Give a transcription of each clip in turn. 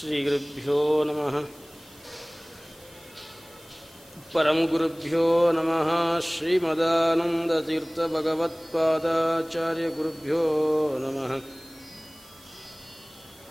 श्रीगुरुभ्यो नमः। परं गुरुभ्यो नमः श्रीमदानन्दतीर्थभगवत्पादाचार्यगुरुभ्यो नमः।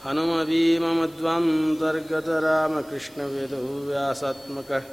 हनुमवीममध्वान्तर्गतरामकृष्णवेदो व्यासात्मकः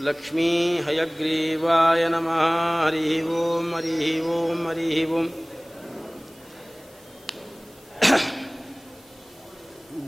लक्ष्मीहयग्रीवाय नमः। हरिः ओं हरिः ओं हरिः ओम्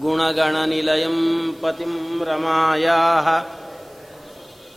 गुणगणनिलयं पतिं रमायाः।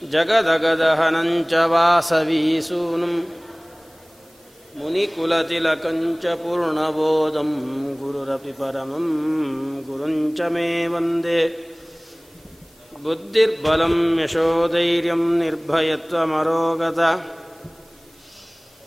जगदगदहनं च वासवीसूनुं। मुनिकुलतिलकञ्च पूर्णबोधं गुरुरपि परमं गुरुञ्च मे वन्दे। बुद्धिर्बलं यशोधैर्यं निर्भयत्वमरोगत।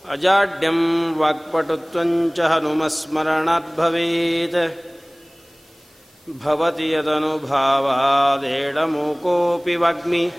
अजाड्यं वाक्पटुत्वञ्च हनुमस्मरणाद्भवेत् भवति यदनुभावादेडमूकोऽपि वाग्मि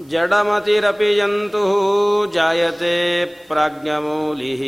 जडमतिरपि जन्तुः जायते प्राज्ञमूलिः।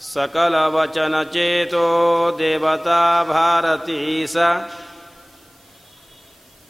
सकलवचनचेतो देवता भारती स।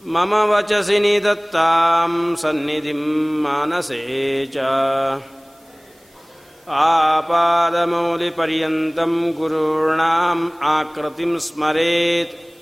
मम वचसि निदत्तां सन्निधिं मानसे च आपादमौलिपर्यन्तं गुरूणाम् आकृतिं स्मरेत्।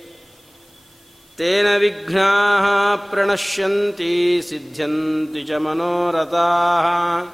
तेन विघ्नाः प्रणश्यन्ति सिद्ध्यन्ति च मनोरथाः।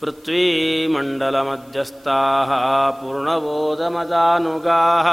पृथ्वीमण्डलमध्यस्थाः पूर्णबोधमदानुगाः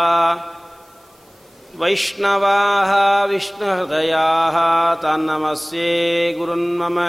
वैष्णवाः विष्णुहृदयाः तान्नमस्ये गुरुन्मम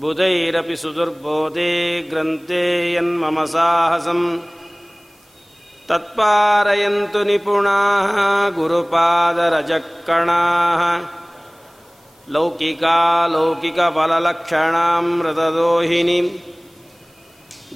बुधैरपि सुदुर्बोधे ग्रन्थे यन्मम साहसम् तत्पारयन्तु निपुणाः गुरुपादरजक्कणाः। लौकिकालौकिकफललक्षणामृतदोहिनीं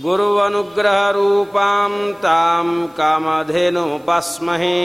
गुरुवनुग्रहरूपां तां कामधेनुपस्महे।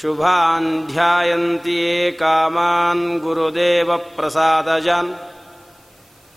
शुभान् ध्यायन्ति ये कामान् गुरुदेवप्रसादजान्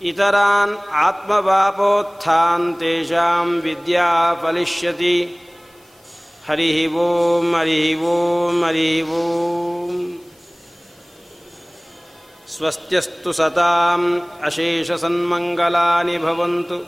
इतरान् आत्मवापोत्थान् तेषां विद्या फलिष्यति। हरिः ॐ हरिः ॐ हरिः ॐ स्वस्त्यस्तु सताम् अशेषसन्मङ्गलानि भवन्तु।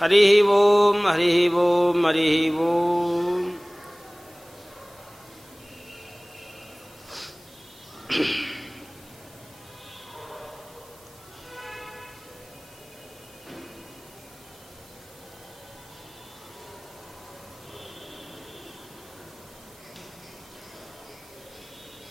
हरिः ॐ हरिः ॐ हरिः ॐ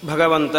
ಭಗವಂತ.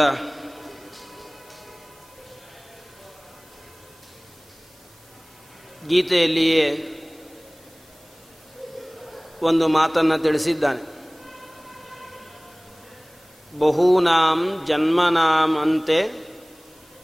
ಗೀತೆಯಲ್ಲಿಯೇ ಒಂದು ಮಾತನ್ನು ತಿಳಿಸಿದ್ದಾನೆ. ಬಹೂನಾಂ ಜನ್ಮನಾಂ ಅಂತೆ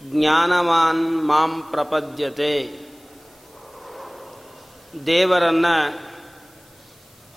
ಜ್ಞಾನವಾನ್ ಮಾಂ ಪ್ರಪದ್ಯತೆ. ದೇವರನ್ನು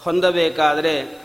ಹೊಂದಬೇಕಾದರೆ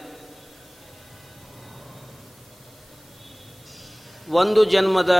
ಒಂದು ಜನ್ಮದ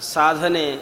ಸಾಧನೆ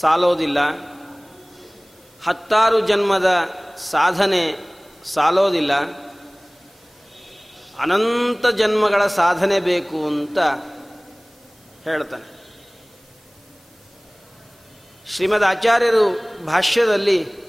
ಸಾಲೋದಿಲ್ಲ. ಹತ್ತಾರು ಜನ್ಮದ ಸಾಧನೆ ಸಾಲೋದಿಲ್ಲ. ಅನಂತ ಜನ್ಮಗಳ ಸಾಧನೆ ಬೇಕು ಅಂತ ಹೇಳ್ತಾನೆ. ಶ್ರೀಮದ್ ಆಚಾರ್ಯರು ಭಾಷ್ಯದಲ್ಲಿ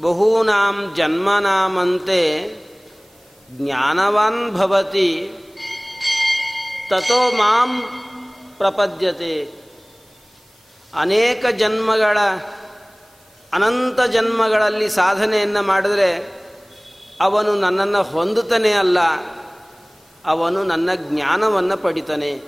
ಬಹೂನಾಂ ಜನ್ಮನಾಮಂತೆ ಜ್ಞಾನವಾನ್ ಭವತಿ ತಥೋ ಮಾಂ ಪ್ರಪದ್ಯತೆ. ಅನೇಕ ಜನ್ಮಗಳ, ಅನಂತ ಜನ್ಮಗಳಲ್ಲಿ ಸಾಧನೆಯನ್ನು ಮಾಡಿದರೆ ಅವನು ನನ್ನನ್ನು ಹೊಂದುತ್ತಾನೆ ಅಲ್ಲ, ಅವನು ನನ್ನ ಜ್ಞಾನವನ್ನು ಪಡಿತಾನೆ.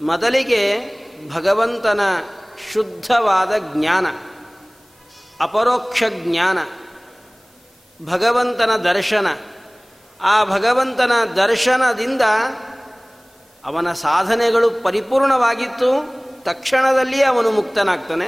ಮೊದಲಿಗೆ ಭಗವಂತನ ಶುದ್ಧವಾದ ಜ್ಞಾನ, ಅಪರೋಕ್ಷ ಜ್ಞಾನ, ಭಗವಂತನ ದರ್ಶನ. ಆ ಭಗವಂತನ ದರ್ಶನದಿಂದ ಅವನ ಸಾಧನೆಗಳು ಪರಿಪೂರ್ಣವಾಗಿತ್ತು, ತಕ್ಷಣದಲ್ಲಿಯೇ ಅವನು ಮುಕ್ತನಾಗ್ತಾನೆ.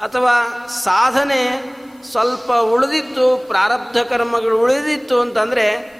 ಅಥವಾ ಸಾಧನೆ ಸ್ವಲ್ಪ ಉಳಿದಿತ್ತು, ಪ್ರಾರಬ್ಧ ಕರ್ಮಗಳು ಉಳಿದಿತ್ತು ಅಂತಂದರೆ,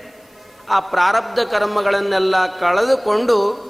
ಆ ಪ್ರಾರಬ್ಧ ಕರ್ಮಗಳನ್ನೆಲ್ಲ ಕಳೆದುಕೊಂಡು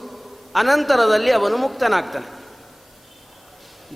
ಅನಂತರದಲ್ಲಿ ಅವನು ಮುಕ್ತನಾಗ್ತಾನೆ.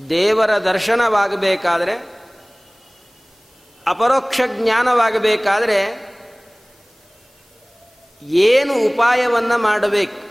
ದೇವರ ದರ್ಶನವಾಗಬೇಕಾದರೆ, ಅಪರೋಕ್ಷ ಜ್ಞಾನವಾಗಬೇಕಾದರೆ, ಏನು ಉಪಾಯವನ್ನು ಮಾಡಬೇಕು?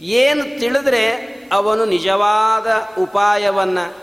ಏನು ತಿಳಿದ್ರೆ ಅವನು ನಿಜವಾದ ಉಪಾಯವನ್ನು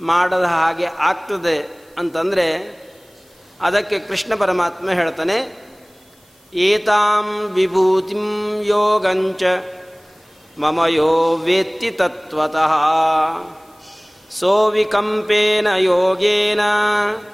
ಮಾಡದ ಹಾಗೆ ಆಗ್ತದೆ ಅಂತಂದರೆ ಅದಕ್ಕೆ ಕೃಷ್ಣ ಪರಮಾತ್ಮ ಹೇಳ್ತಾನೆ, ಏತಾಂ ವಿಭೂತಿಂ ಯೋಗಂಚ ಮಮ ಯೋ ವೇತ್ತಿ ತತ್ವತಃ ಸೋವಿಕಂಪೇನ ಯೋಗೇನ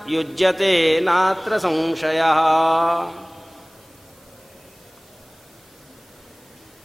ಯುಜ್ಯತೆ ನಾತ್ರ ಸಂಶಯ.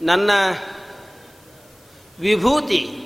ನನ್ನ ವಿಭೂತಿ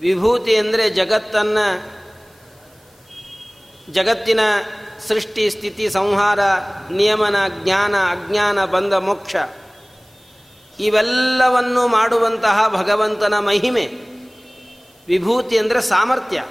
ವಿಭೂತಿ ಅಂದರೆ ಜಗತ್ತನ್ನು, ಜಗತ್ತಿನ ಸೃಷ್ಟಿ, ಸ್ಥಿತಿ, ಸಂಹಾರ, ನಿಯಮನ, ಜ್ಞಾನ, ಅಜ್ಞಾನ ಬಂದ ಮೋಕ್ಷ, ಇವೆಲ್ಲವನ್ನು ಮಾಡುವಂತಹ ಭಗವಂತನ ಮಹಿಮೆ. ವಿಭೂತಿ ಅಂದರೆ ಸಾಮರ್ಥ್ಯ.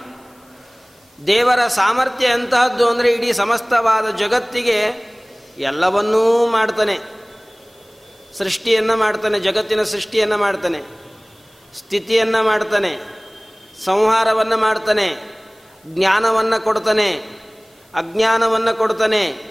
ದೇವರ ಸಾಮರ್ಥ್ಯ ಎಂತಹದ್ದು ಅಂದರೆ ಇಡೀ ಸಮಸ್ತವಾದ ಜಗತ್ತಿಗೆ ಎಲ್ಲವನ್ನೂ ಮಾಡ್ತಾನೆ. ಸೃಷ್ಟಿಯನ್ನು ಮಾಡ್ತಾನೆ, ಜಗತ್ತಿನ ಸೃಷ್ಟಿಯನ್ನು ಮಾಡ್ತಾನೆ, ಸ್ಥಿತಿಯನ್ನು ಮಾಡ್ತಾನೆ, ಸಂಹಾರವನ್ನು ಮಾಡ್ತಾನೆ, ಜ್ಞಾನವನ್ನು ಕೊಡ್ತಾನೆ, ಅಜ್ಞಾನವನ್ನು ಕೊಡ್ತಾನೆ.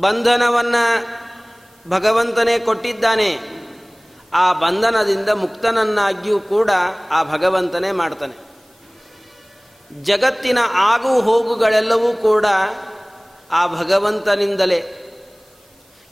ಬಂಧನವನ್ನು ಭಗವಂತನೇ ಕೊಟ್ಟಿದ್ದಾನೆ. ಆ ಬಂಧನದಿಂದ ಮುಕ್ತನನ್ನಾಗಿಯೂ ಕೂಡ ಆ ಭಗವಂತನೇ ಮಾಡ್ತಾನೆ. ಜಗತ್ತಿನ ಆಗು ಹೋಗುಗಳೆಲ್ಲವೂ ಕೂಡ ಆ ಭಗವಂತನಿಂದಲೇ.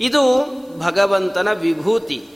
ಇದು ಭಗವಂತನ ವಿಭೂತಿ,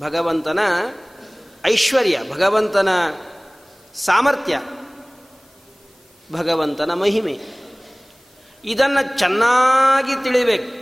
ಭಗವಂತನ ಐಶ್ವರ್ಯ, ಭಗವಂತನ ಸಾಮರ್ಥ್ಯ, ಭಗವಂತನ ಮಹಿಮೆ. ಇದನ್ನು ಚೆನ್ನಾಗಿ ತಿಳಿಬೇಕು.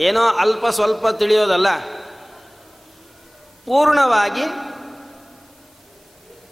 ಏನೋ ಅಲ್ಪ ಸ್ವಲ್ಪ ತಿಳಿಯೋದಲ್ಲ. ಪೂರ್ಣವಾಗಿ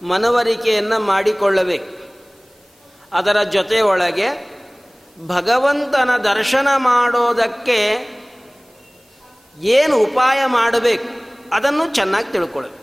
ಮನವರಿಕೆಯನ್ನು ಮಾಡಿಕೊಳ್ಳಬೇಕು. ಅದರ ಜೊತೆ ಒಳಗೆ ಭಗವಂತನ ದರ್ಶನ ಮಾಡೋದಕ್ಕೆ ಏನು ಉಪಾಯ ಮಾಡಬೇಕು ಅದನ್ನು ಚೆನ್ನಾಗಿ ತಿಳ್ಕೊಳ್ಬೇಕು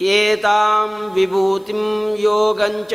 ಏತಾಂ ವಿಭೂತಿಂ ಯೋಗಂಚ.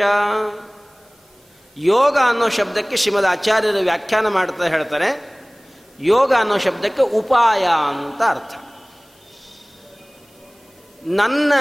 ಯೋಗ ಅನ್ನೋ ಶಬ್ದಕ್ಕೆ ಶ್ರೀಮದ್ ಆಚಾರ್ಯರು ವ್ಯಾಖ್ಯಾನ ಮಾಡ್ತಾ ಹೇಳ್ತಾರೆ. ಯೋಗ ಅನ್ನೋ ಶಬ್ದಕ್ಕೆ ಉಪಾಯ ಅಂತ ಅರ್ಥ. ನನ್ನ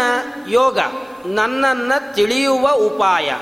ಯೋಗ, ನನ್ನನ್ನು ತಿಳಿಯುವ ಉಪಾಯ.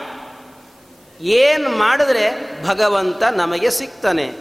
ಏನು ಮಾಡಿದ್ರೆ ಭಗವಂತ ನಮಗೆ ಸಿಗ್ತಾನೆ?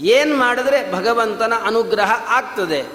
ಏನು ಮಾಡಿದ್ರೆ ಭಗವಂತನ ಅನುಗ್ರಹ ಆಗ್ತದೆ?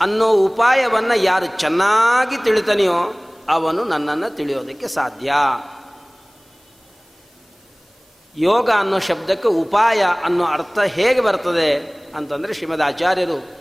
ಅನ್ನೋ ಉಪಾಯವನ್ನು ಯಾರು ಚೆನ್ನಾಗಿ ತಿಳಿತಾನೆಯೋ ಅವನು ನನ್ನನ್ನು ತಿಳಿಯೋದಕ್ಕೆ ಸಾಧ್ಯ. ಯೋಗ ಅನ್ನೋ ಶಬ್ದಕ್ಕೆ ಉಪಾಯ ಅನ್ನೋ ಅರ್ಥ ಹೇಗೆ ಬರ್ತದೆ ಅಂತಂದರೆ ಶ್ರೀಮದ್ ಆಚಾರ್ಯರು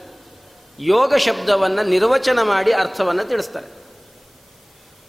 ಯೋಗ ಶಬ್ದವನ್ನು ನಿರ್ವಚನ ಮಾಡಿ ಅರ್ಥವನ್ನು ತಿಳಿಸ್ತಾರೆ.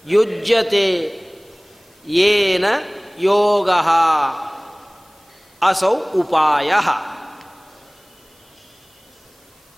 ಯುಜ್ಯತೆ ಏನ ಯೋಗ ಅಸೌ ಉಪಾಯ.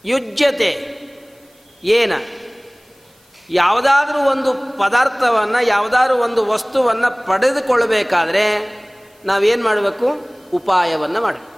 ಯುಜ್ಯತೆ ಏನ? ಯಾವುದಾದ್ರೂ ಒಂದು ಪದಾರ್ಥವನ್ನು, ಯಾವುದಾದ್ರೂ ಒಂದು ವಸ್ತುವನ್ನು ಪಡೆದುಕೊಳ್ಳಬೇಕಾದ್ರೆ ನಾವೇನು ಮಾಡಬೇಕು? ಉಪಾಯವನ್ನು ಮಾಡಬೇಕು.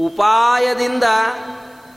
ಉಪಾಯದಿಂದ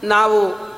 ನಾವು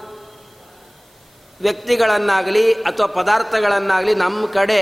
ವ್ಯಕ್ತಿಗಳನ್ನಾಗಲಿ ಅಥವಾ ಪದಾರ್ಥಗಳನ್ನಾಗಲಿ ನಮ್ಮ ಕಡೆ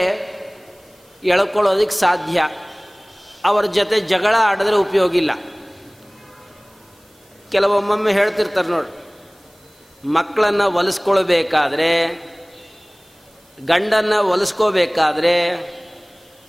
ಎಳ್ಕೊಳ್ಳೋದಕ್ಕೆ ಸಾಧ್ಯ. ಅವರ ಜೊತೆ ಜಗಳ ಆಡಿದ್ರೆ ಉಪಯೋಗ ಇಲ್ಲ ಕೆಲವೊಮ್ಮೊಮ್ಮೆ ಹೇಳ್ತಿರ್ತಾರೆ ನೋಡಿ, ಮಕ್ಕಳನ್ನು ಒಲಿಸ್ಕೊಳ್ಬೇಕಾದ್ರೆ, ಗಂಡನ್ನು ಒಲಿಸ್ಕೋಬೇಕಾದ್ರೆ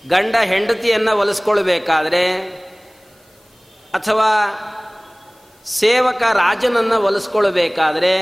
ಗಂಡ ಹೆಂಡತಿಯನ್ನು ಒಲಿಸ್ಕೊಳ್ಬೇಕಾದ್ರೆ, ಅಥವಾ ಸೇವಕ ರಾಜನನ್ನು ಹೊಲಿಸ್ಕೊಳ್ಬೇಕಾದ್ರೆ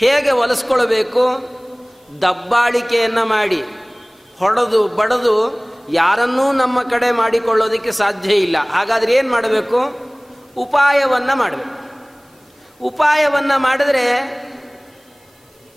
ಹೇಗೆ ಒಲಿಸ್ಕೊಳ್ಬೇಕು ದಬ್ಬಾಳಿಕೆಯನ್ನು ಮಾಡಿ, ಹೊಡೆದು ಬಡದು ಯಾರನ್ನೂ ನಮ್ಮ ಕಡೆ ಮಾಡಿಕೊಳ್ಳೋದಕ್ಕೆ ಸಾಧ್ಯ ಇಲ್ಲ. ಹಾಗಾದರೆ ಏನು ಮಾಡಬೇಕು? ಉಪಾಯವನ್ನು ಮಾಡಬೇಕು. ಉಪಾಯವನ್ನು ಮಾಡಿದ್ರೆ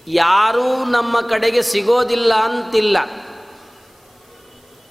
ಯಾರೂ ನಮ್ಮ ಕಡೆಗೆ ಸಿಗೋದಿಲ್ಲ ಅಂತಿಲ್ಲ.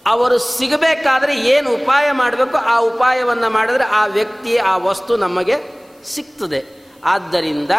ಅವರು ಸಿಗಬೇಕಾದ್ರೆ ಏನು ಉಪಾಯ ಮಾಡಬೇಕು? ಆ ಉಪಾಯವನ್ನು ಮಾಡಿದ್ರೆ ಆ ವ್ಯಕ್ತಿ ಆ ವಸ್ತು ನಮಗೆ ಸಿಗ್ತದೆ. ಆದ್ದರಿಂದ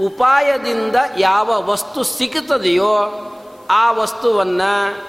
ಉಪಾಯದಿಂದ ಯಾವ ವಸ್ತು ಸಿಗುತ್ತದೆಯೋ ಆ ವಸ್ತುವನ್ನು,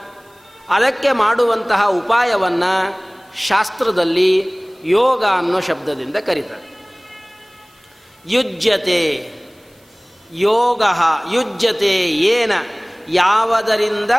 ಅದಕ್ಕೆ ಮಾಡುವಂತಹ ಉಪಾಯವನ್ನು ಶಾಸ್ತ್ರದಲ್ಲಿ ಯೋಗ ಅನ್ನೋ ಶಬ್ದದಿಂದ ಕರೀತಾರೆ. ಯುಜ್ಯತೆ, ಯೋಗ ಯುಜ್ಯತೆ ಏನ, ಯಾವದರಿಂದ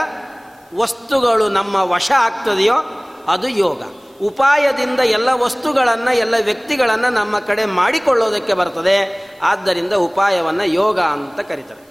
ವಸ್ತುಗಳು ನಮ್ಮ ವಶ ಆಗ್ತದೆಯೋ ಅದು ಯೋಗ. ಉಪಾಯದಿಂದ ಎಲ್ಲ ವಸ್ತುಗಳನ್ನು, ಎಲ್ಲ ವ್ಯಕ್ತಿಗಳನ್ನು ನಮ್ಮ ಕಡೆ ಮಾಡಿಕೊಳ್ಳೋದಕ್ಕೆ ಬರ್ತದೆ. ಆದ್ದರಿಂದ ಉಪಾಯವನ್ನು ಯೋಗ ಅಂತ ಕರೀತಾರೆ.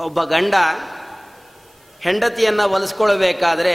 ಒಬ್ಬ ಗಂಡ ಹೆಂಡತಿಯನ್ನು ಒಲಿಸ್ಕೊಳ್ಬೇಕಾದ್ರೆ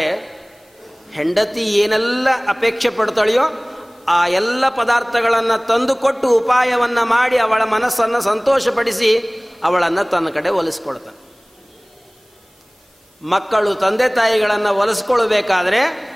ಹೆಂಡತಿ ಏನೆಲ್ಲ ಅಪೇಕ್ಷೆ ಪಡ್ತಾಳೆಯೋ ಆ ಎಲ್ಲ ಪದಾರ್ಥಗಳನ್ನು ತಂದುಕೊಟ್ಟು ಉಪಾಯವನ್ನು ಮಾಡಿ ಅವಳ ಮನಸ್ಸನ್ನು ಸಂತೋಷಪಡಿಸಿ ಅವಳನ್ನು ತನ್ನ ಕಡೆ ಒಲಿಸ್ಕೊಳ್ತಾನೆ ಮಕ್ಕಳು ತಂದೆ ತಾಯಿಗಳನ್ನು ಒಲಿಸ್ಕೊಳ್ಬೇಕಾದ್ರೆ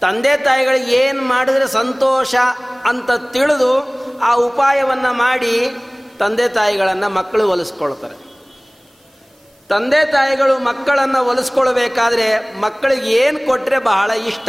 ತಂದೆ ತಾಯಿಗಳಿಗೆ ಏನು ಮಾಡಿದ್ರೆ ಸಂತೋಷ ಅಂತ ತಿಳಿದು ಆ ಉಪಾಯವನ್ನು ಮಾಡಿ ತಂದೆ ತಾಯಿಗಳನ್ನು ಮಕ್ಕಳು ಒಲಿಸ್ಕೊಳ್ತಾರೆ. ತಂದೆ ತಾಯಿಗಳು ಮಕ್ಕಳನ್ನು ಒಲಿಸ್ಕೊಳ್ಬೇಕಾದ್ರೆ ಮಕ್ಕಳಿಗೆ ಏನು ಕೊಟ್ಟರೆ ಬಹಳ ಇಷ್ಟ?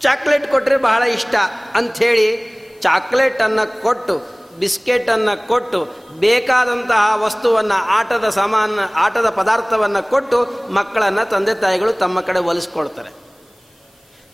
ಚಾಕ್ಲೇಟ್ ಕೊಟ್ಟರೆ ಬಹಳ ಇಷ್ಟ ಅಂಥೇಳಿ ಚಾಕ್ಲೇಟನ್ನು ಕೊಟ್ಟು ಬಿಸ್ಕೆಟನ್ನು ಕೊಟ್ಟು ಬೇಕಾದಂತಹ ವಸ್ತುವನ್ನು ಆಟದ ಸಾಮಾನ ಆಟದ ಪದಾರ್ಥವನ್ನು ಕೊಟ್ಟು ಮಕ್ಕಳನ್ನು ತಂದೆ ತಾಯಿಗಳು ತಮ್ಮ ಕಡೆ ಒಲಿಸ್ಕೊಳ್ತಾರೆ.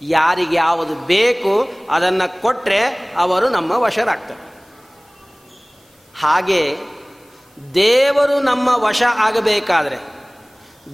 ಯಾರಿಗೆ ಯಾವುದು ಬೇಕು ಅದನ್ನು ಕೊಟ್ಟರೆ ಅವರು ನಮ್ಮ ವಶರಾಗ್ತಾರೆ. ಹಾಗೆ ದೇವರು ನಮ್ಮ ವಶ ಆಗಬೇಕಾದ್ರೆ,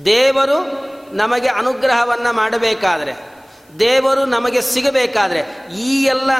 ದೇವರು ನಮಗೆ ಅನುಗ್ರಹವನ್ನು ಮಾಡಬೇಕಾದ್ರೆ, ದೇವರು ನಮಗೆ ಸಿಗಬೇಕಾದ್ರೆ ಈ ಎಲ್ಲ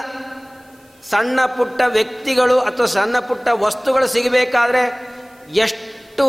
ಸಣ್ಣ ಪುಟ್ಟ ವ್ಯಕ್ತಿಗಳು ಅಥವಾ ಸಣ್ಣ ಪುಟ್ಟ ವಸ್ತುಗಳು ಸಿಗಬೇಕಾದ್ರೆ ಎಷ್ಟು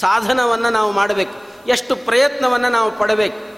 ಸಾಧನವನ್ನು ನಾವು ಮಾಡಬೇಕು, ಎಷ್ಟು ಪ್ರಯತ್ನವನ್ನು ನಾವು ಪಡಬೇಕು.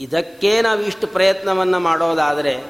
ಇದಕ್ಕೆ ನಾವು ಇಷ್ಟು ಪ್ರಯತ್ನವನ್ನು ಮಾಡೋದಾದರೆ,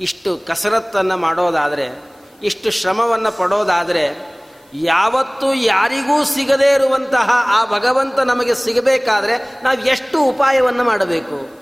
ಇಷ್ಟು ಕಸರತ್ತನ್ನು ಮಾಡೋದಾದರೆ, ಇಷ್ಟು ಶ್ರಮವನ್ನು ಪಡೋದಾದರೆ, ಯಾವತ್ತೂ ಯಾರಿಗೂ ಸಿಗದೇ ಇರುವಂತಹ ಆ ಭಗವಂತ ನಮಗೆ ಸಿಗಬೇಕಾದ್ರೆ ನಾವು ಎಷ್ಟು ಉಪಾಯವನ್ನು ಮಾಡಬೇಕು?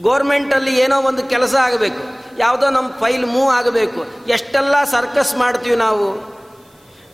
ಗೋರ್ಮೆಂಟಲ್ಲಿ ಏನೋ ಒಂದು ಕೆಲಸ ಆಗಬೇಕು. ಯಾವುದೋ ನಮ್ಮ ಫೈಲ್ ಮೂವ್ ಆಗಬೇಕು. ಎಷ್ಟೆಲ್ಲ ಸರ್ಕಸ್ ಮಾಡ್ತೀವಿ ನಾವು?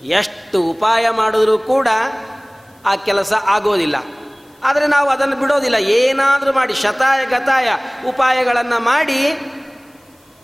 ಎಷ್ಟು ಉಪಾಯ ಮಾಡಿದ್ರೂ ಕೂಡ ಆ ಕೆಲಸ ಆಗೋದಿಲ್ಲ. ಆದರೆ ನಾವು ಅದನ್ನು ಬಿಡೋದಿಲ್ಲ. ಏನಾದರೂ ಮಾಡಿ, ಶತಾಯ ಗತಾಯ ಉಪಾಯಗಳನ್ನು ಮಾಡಿ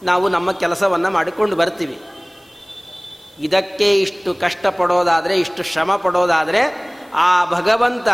ನಾವು ನಮ್ಮ ಕೆಲಸವನ್ನು ಮಾಡಿಕೊಂಡು ಬರ್ತೀವಿ. ಇದಕ್ಕೆ ಇಷ್ಟು ಕಷ್ಟಪಡೋದಾದರೆ, ಇಷ್ಟು ಶ್ರಮ ಪಡೋದಾದರೆ ಆ ಭಗವಂತ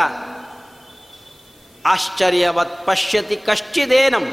ಆಶ್ಚರ್ಯವತ್ ಪಶ್ಯತಿ ಕಶ್ಚಿದೇನಂ.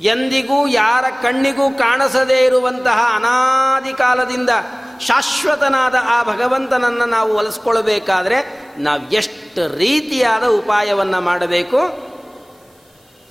ಎಂದಿಗೂ ಯಾರ ಕಣ್ಣಿಗೂ ಕಾಣಿಸದೇ ಇರುವಂತಹ ಅನಾದಿ ಕಾಲದಿಂದ ಶಾಶ್ವತನಾದ ಆ ಭಗವಂತನನ್ನು ನಾವು ಒಲಿಸ್ಕೊಳ್ಬೇಕಾದ್ರೆ ನಾವು ಎಷ್ಟು ರೀತಿಯಾದ ಉಪಾಯವನ್ನು ಮಾಡಬೇಕು?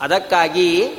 ಅದಕ್ಕಾಗಿ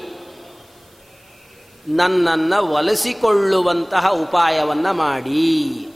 ನನ್ನನ್ನು ಒಲಿಸಿಕೊಳ್ಳುವಂತಹ ಉಪಾಯವನ್ನು ಮಾಡಿ.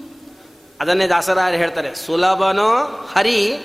ಅದನ್ನೇ ದಾಸರಾರು ಹೇಳ್ತಾರೆ, ಸುಲಭನೋ ಹರಿ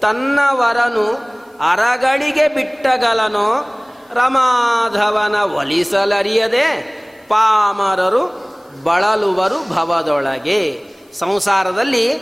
ತನ್ನವರನು ಅರಗಳಿಗೆ ಬಿಟ್ಟಗಲನೋ ರಮಾಧವನ ಒಲಿಸಲರಿಯದೆ ಪಾಮರರು ಬಳಲುವರು ಭವದೊಳಗೆ. ಸಂಸಾರದಲ್ಲಿ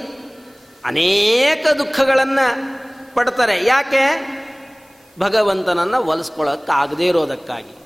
ಅನೇಕ ದುಃಖಗಳನ್ನು ಪಡ್ತಾರೆ. ಯಾಕೆ? ಭಗವಂತನನ್ನು ಒಲಿಸ್ಕೊಳ್ಳೋಕ್ಕಾಗದೇ ಇರೋದಕ್ಕಾಗಿ.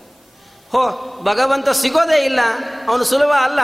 ಹೋ, ಭಗವಂತ ಸಿಗೋದೇ ಇಲ್ಲ. ಅವನು ಸುಲಭ ಅಲ್ಲ.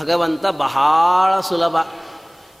ಭಗವಂತ ಬಹಳ ಸುಲಭ.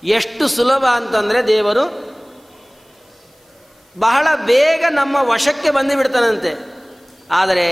ಎಷ್ಟು ಸುಲಭ ಅಂತಂದರೆ ದೇವರು ಬಹಳ ಬೇಗ ನಮ್ಮ ವಶಕ್ಕೆ ಬಂದು ಬಿಡ್ತಾನಂತೆ ಆದರೆ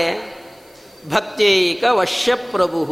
ಭಕ್ತೇಕ ವಶ್ಯಪ್ರಭು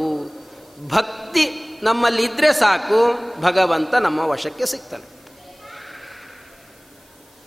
ಭಕ್ತಿ ನಮ್ಮಲ್ಲಿದ್ದರೆ ಸಾಕು, ಭಗವಂತ ನಮ್ಮ ವಶಕ್ಕೆ ಸಿಗ್ತಾನೆ.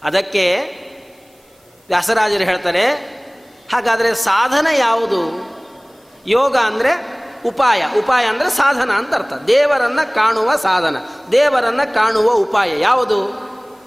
ಅದಕ್ಕೆ ವ್ಯಾಸರಾಜರು ಹೇಳ್ತಾರೆ, ಹಾಗಾದರೆ ಸಾಧನ ಯಾವುದು? ಯೋಗ ಅಂದರೆ ಉಪಾಯ ಉಪಾಯ ಅಂದರೆ ಸಾಧನ ಅಂತ ಅರ್ಥ. ದೇವರನ್ನು ಕಾಣುವ ಸಾಧನ, ದೇವರನ್ನು ಕಾಣುವ ಉಪಾಯ ಯಾವುದು?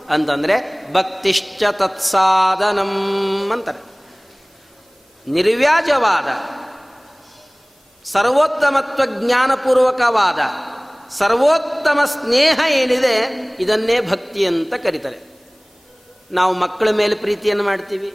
ಅಂತಂದರೆ ಭಕ್ತಿಶ್ಚ ತತ್ಸಾಧನಂ ಅಂತಾರೆ. ನಿರ್ವ್ಯಾಜವಾದ ಸರ್ವೋತ್ತಮತ್ವ ಜ್ಞಾನಪೂರ್ವಕವಾದ ಸರ್ವೋತ್ತಮ ಸ್ನೇಹ ಏನಿದೆ ಇದನ್ನೇ ಭಕ್ತಿ ಅಂತ ಕರೀತಾರೆ. ನಾವು ಮಕ್ಕಳ ಮೇಲೆ ಪ್ರೀತಿಯನ್ನು ಮಾಡ್ತೀವಿ,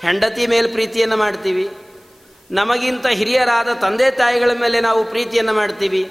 ಹೆಂಡತಿ ಮೇಲೆ ಪ್ರೀತಿಯನ್ನು ಮಾಡ್ತೀವಿ, ನಮಗಿಂತ ಹಿರಿಯರಾದ ತಂದೆ ತಾಯಿಗಳ ಮೇಲೆ ನಾವು ಪ್ರೀತಿಯನ್ನು ಮಾಡ್ತೀವಿ,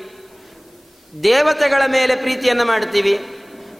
ದೇವತೆಗಳ ಮೇಲೆ ಪ್ರೀತಿಯನ್ನು ಮಾಡ್ತೀವಿ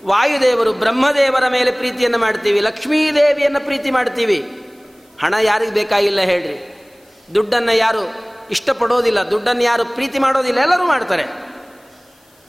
ವಾಯುದೇವರು ಬ್ರಹ್ಮದೇವರ ಮೇಲೆ ಪ್ರೀತಿಯನ್ನು ಮಾಡ್ತೀವಿ, ಲಕ್ಷ್ಮೀದೇವಿಯನ್ನು ಪ್ರೀತಿ ಮಾಡ್ತೀವಿ. ಹಣ ಯಾರಿಗೆ ಬೇಕಾಗಿಲ್ಲ ಹೇಳ್ರಿ. ದುಡ್ಡನ್ನು ಯಾರು ಇಷ್ಟಪಡೋದಿಲ್ಲ, ದುಡ್ಡನ್ನು ಯಾರು ಪ್ರೀತಿ ಮಾಡೋದಿಲ್ಲ, ಎಲ್ಲರೂ ಮಾಡ್ತಾರೆ.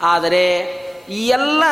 ಆದರೆ ಈ ಎಲ್ಲ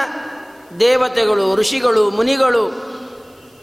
ದೇವತೆಗಳು, ಋಷಿಗಳು, ಮುನಿಗಳು,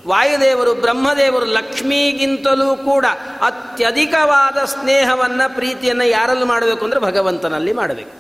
ವಾಯುದೇವರು, ಬ್ರಹ್ಮದೇವರು ಲಕ್ಷ್ಮಿಗಿಂತಲೂ ಕೂಡ ಅತ್ಯಧಿಕವಾದ ಸ್ನೇಹವನ್ನು, ಪ್ರೀತಿಯನ್ನು ಯಾರಲ್ಲಿ ಮಾಡಬೇಕು ಅಂದರೆ ಭಗವಂತನಲ್ಲಿ ಮಾಡಬೇಕು.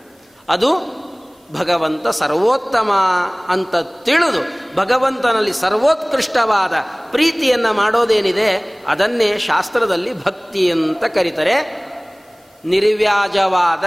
ಅದು ಭಗವಂತ ಸರ್ವೋತ್ತಮ ಅಂತ ತಿಳಿದು ಭಗವಂತನಲ್ಲಿ ಸರ್ವೋತ್ಕೃಷ್ಟವಾದ ಪ್ರೀತಿಯನ್ನು ಮಾಡೋದೇನಿದೆ, ಅದನ್ನೇ ಶಾಸ್ತ್ರದಲ್ಲಿ ಭಕ್ತಿ ಅಂತ ಕರೀತಾರೆ. ನಿರ್ವ್ಯಾಜವಾದ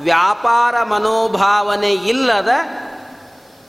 ವ್ಯಾಪಾರ ಮನೋಭಾವನೆ ಇಲ್ಲದ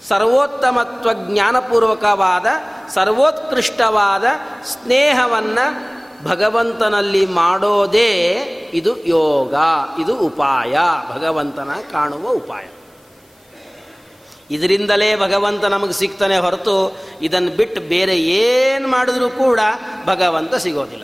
ಸರ್ವೋತ್ತಮತ್ವ ಜ್ಞಾನಪೂರ್ವಕವಾದ ಸರ್ವೋತ್ಕೃಷ್ಟವಾದ ಸ್ನೇಹವನ್ನು ಭಗವಂತನಲ್ಲಿ ಮಾಡೋದೇ ಇದು ಯೋಗ, ಇದು ಉಪಾಯ. ಭಗವಂತನ ಕಾಣುವ ಉಪಾಯ. ಇದರಿಂದಲೇ ಭಗವಂತ ನಮಗೆ ಸಿಗ್ತಾನೆ ಹೊರತು ಇದನ್ನು ಬಿಟ್ಟು ಬೇರೆ ಏನು ಮಾಡಿದ್ರೂ ಕೂಡ ಭಗವಂತ ಸಿಗೋದಿಲ್ಲ.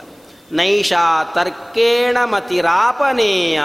ನೈಷಾ ತರ್ಕೇಣ ಮತಿರಾಪನೇಯ.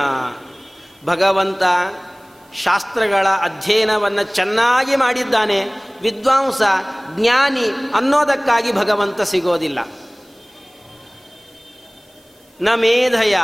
ಭಗವಂತ ಶಾಸ್ತ್ರಗಳ ಅಧ್ಯಯನವನ್ನು ಚೆನ್ನಾಗಿ ಮಾಡಿದ್ದಾನೆ. ವಿದ್ವಾಂಸ, ಜ್ಞಾನಿ ಅನ್ನೋದಕ್ಕಾಗಿ ಭಗವಂತ ಸಿಗೋದಿಲ್ಲ. ನ ಮೇಧಯ,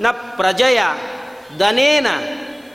ನ ಪ್ರಜಯ ದನೇನ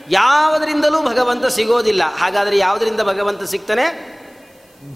ಯಾವುದರಿಂದಲೂ ಭಗವಂತ ಸಿಗೋದಿಲ್ಲ. ಹಾಗಾದರೆ ಯಾವುದರಿಂದ ಭಗವಂತ ಸಿಗ್ತಾನೆ?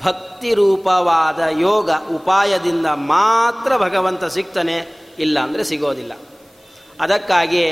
ಭಕ್ತಿ ರೂಪವಾದ ಯೋಗ ಉಪಾಯದಿಂದ ಮಾತ್ರ ಭಗವಂತ ಸಿಗ್ತಾನೆ, ಇಲ್ಲ ಅಂದರೆ ಸಿಗೋದಿಲ್ಲ. ಅದಕ್ಕಾಗಿ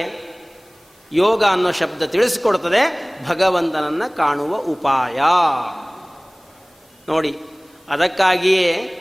ಯೋಗ ಅನ್ನೋ ಶಬ್ದ ತಿಳಿಸಿಕೊಡ್ತದೆ, ಭಗವಂತನನ್ನು ಕಾಣುವ ಉಪಾಯ. ನೋಡಿ, ಅದಕ್ಕಾಗಿಯೇ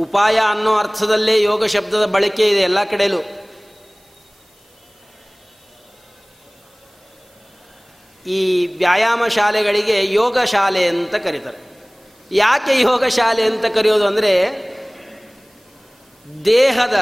ಉಪಾಯ ಅನ್ನೋ ಅರ್ಥದಲ್ಲೇ ಯೋಗ ಶಬ್ದದ ಬಳಕೆ ಇದೆ ಎಲ್ಲ ಕಡೆಯಲ್ಲೂ ಈ ವ್ಯಾಯಾಮ ಶಾಲೆಗಳಿಗೆ ಯೋಗ ಶಾಲೆ ಅಂತ ಕರೀತಾರೆ. ಯಾಕೆ ಯೋಗ ಶಾಲೆ ಅಂತ ಕರೆಯೋದು ಅಂದರೆ, ದೇಹದ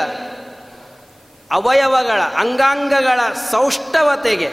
ಅವಯವಗಳ, ಅಂಗಾಂಗಗಳ ಸೌಷ್ಠವತೆಗೆ,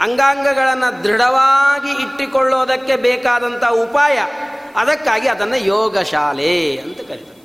ಅಂಗಾಂಗಗಳನ್ನು ದೃಢವಾಗಿ ಇಟ್ಟುಕೊಳ್ಳೋದಕ್ಕೆ ಬೇಕಾದಂಥ ಉಪಾಯ, ಅದಕ್ಕಾಗಿ ಅದನ್ನು ಯೋಗ ಶಾಲೆ ಅಂತ ಕರೀತಾರೆ.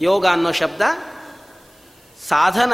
ಯೋಗ ಅನ್ನೋ ಶಬ್ದ ಸಾಧನ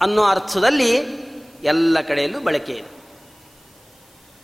ಅನ್ನೋ ಅರ್ಥದಲ್ಲಿ ಎಲ್ಲ ಕಡೆಯಲ್ಲೂ ಬಳಕೆ ಇದೆ.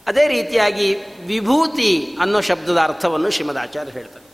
ಅದೇ ರೀತಿಯಾಗಿ ವಿಭೂತಿ ಅನ್ನೋ ಶಬ್ದದ ಅರ್ಥವನ್ನು ಶ್ರೀಮದಾಚಾರ್ಯ ಹೇಳ್ತಾರೆ.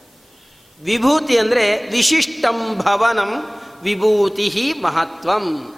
ವಿಭೂತಿ ಅಂದರೆ ವಿಶಿಷ್ಟಂ ಭವನಂ ವಿಭೂತಿ ಮಹತ್ವಂ.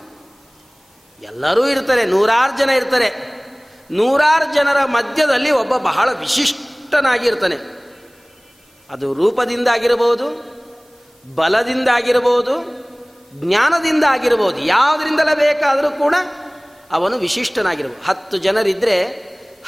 ಎಲ್ಲರೂ ಇರ್ತಾರೆ, ನೂರಾರು ಜನ ಇರ್ತಾರೆ. ನೂರಾರು ಜನರ ಮಧ್ಯದಲ್ಲಿ ಒಬ್ಬ ಬಹಳ ವಿಶಿಷ್ಟನಾಗಿರ್ತಾನೆ. ಅದು ರೂಪದಿಂದಾಗಿರಬಹುದು ಆಗಿರಬಹುದು ಬಲದಿಂದ ಆಗಿರಬಹುದು ಜ್ಞಾನದಿಂದ ಆಗಿರಬಹುದು ಯಾವುದರಿಂದಲೇ ಬೇಕಾದರೂ ಕೂಡ ಅವನು ವಿಶಿಷ್ಟನಾಗಿರುವ ಹತ್ತು ಜನರಿದ್ದರೆ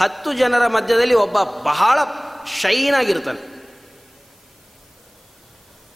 ಹತ್ತು ಜನರ ಮಧ್ಯದಲ್ಲಿ ಒಬ್ಬ ಬಹಳ ಶೈನ್ ಆಗಿರ್ತಾನೆ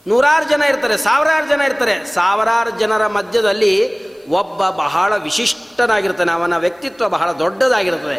ನೂರಾರು ಜನ ಇರ್ತಾರೆ, ಸಾವಿರಾರು ಜನ ಇರ್ತಾರೆ. ಸಾವಿರಾರು ಜನರ ಮಧ್ಯದಲ್ಲಿ ಒಬ್ಬ ಬಹಳ ವಿಶಿಷ್ಟನಾಗಿರ್ತಾನೆ ಅವನ ವ್ಯಕ್ತಿತ್ವ ಬಹಳ ದೊಡ್ಡದಾಗಿರ್ತದೆ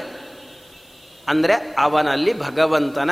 ಅಂದರೆ ಅವನಲ್ಲಿ ಭಗವಂತನ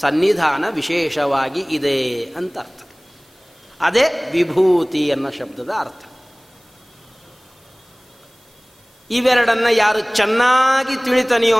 ಸನ್ನಿಧಾನ ವಿಶೇಷವಾಗಿ ಇದೆ ಅಂತ ಅರ್ಥ. ಅದೇ ವಿಭೂತಿ ಅನ್ನೋ ಶಬ್ದದ ಅರ್ಥ. ಇವೆರಡನ್ನ ಯಾರು ಚೆನ್ನಾಗಿ ತಿಳಿತನೆಯೋ,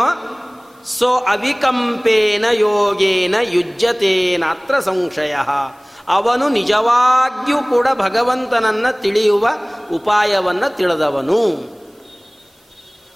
ಸೋ ಅವಿಕಂಪೇನ ಯೋಗೇನ ಯುಜ್ಯತೇನಾತ್ರ ಸಂಶಯ. ಅವನು ನಿಜವಾಗಿಯೂ ಕೂಡ ಭಗವಂತನನ್ನು ತಿಳಿಯುವ ಉಪಾಯವನ್ನು ತಿಳಿದವನು.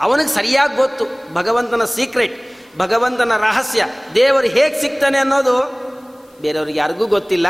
ಅವನಿಗೆ ಸರಿಯಾಗಿ ಗೊತ್ತು, ಭಗವಂತನ ಸೀಕ್ರೆಟ್, ಭಗವಂತನ ರಹಸ್ಯ, ದೇವರು ಹೇಗೆ ಸಿಗ್ತಾನೆ ಅನ್ನೋದು ಬೇರೆಯವ್ರಿಗೆ ಯಾರಿಗೂ ಗೊತ್ತಿಲ್ಲ.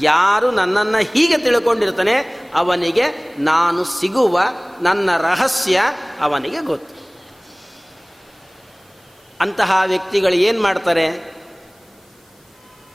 ಯಾರು ನನ್ನನ್ನು ಹೀಗೆ ತಿಳ್ಕೊಂಡಿರ್ತಾನೆ, ಅವನಿಗೆ ನಾನು ಸಿಗುವ ನನ್ನ ರಹಸ್ಯ ಅವನಿಗೆ ಗೊತ್ತು. ಅಂತಹ ವ್ಯಕ್ತಿಗಳು ಏನು ಮಾಡ್ತಾರೆ?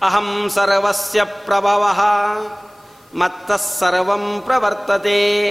ಅಹಂ ಸರ್ವಸ್ಯ ಪ್ರಭವ, ಮತ್ತ ಸರ್ವಂ ಪ್ರವರ್ತತೆ,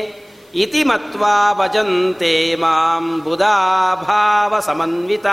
ಇತಿ ಮತ್ವಾ ಭಜಂತೆ ಮಾಂ ಬುಧಾಭಾವ ಸಮನ್ವಿತ.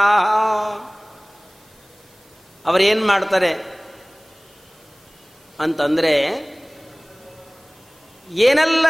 ಅವರೇನು ಮಾಡ್ತಾರೆ? ಅಂತಂದರೆ ಏನೆಲ್ಲ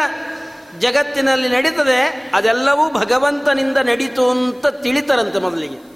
ಜಗತ್ತಿನಲ್ಲಿ ನಡೀತದೆ ಅದೆಲ್ಲವೂ ಭಗವಂತನಿಂದ ನಡೀತು ಅಂತ ತಿಳಿತಾರಂತೆ ಮೊದಲಿಗೆ.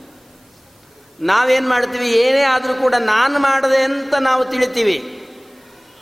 ನಾವೇನು ಮಾಡ್ತೀವಿ? ಏನೇ ಆದರೂ ಕೂಡ ನಾನು ಮಾಡಿದೆ ಅಂತ ನಾವು ತಿಳಿತೀವಿ.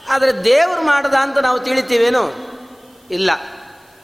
ಆದರೆ ದೇವರು ಮಾಡದ ಅಂತ ನಾವು ತಿಳಿತೀವೇನು? ಇಲ್ಲ.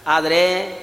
ಆದರೆ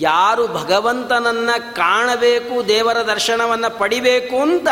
ಯಾರು ಭಗವಂತನನ್ನು ಕಾಣಬೇಕು, ದೇವರ ದರ್ಶನವನ್ನು ಪಡಿಬೇಕು ಅಂತ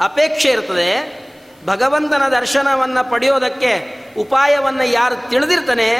ಅಪೇಕ್ಷೆ ಇರ್ತದೆ. ಭಗವಂತನ ದರ್ಶನವನ್ನು ಪಡೆಯೋದಕ್ಕೆ ಉಪಾಯವನ್ನು ಯಾರು ತಿಳಿದಿರ್ತಾನೆ,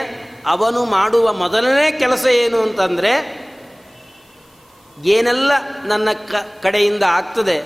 ಅವನು ಮಾಡುವ ಮೊದಲನೇ ಕೆಲಸ ಏನು ಅಂತಂದರೆ, ಏನೆಲ್ಲ ನನ್ನ ಕಡೆಯಿಂದ ಆಗ್ತದೆ,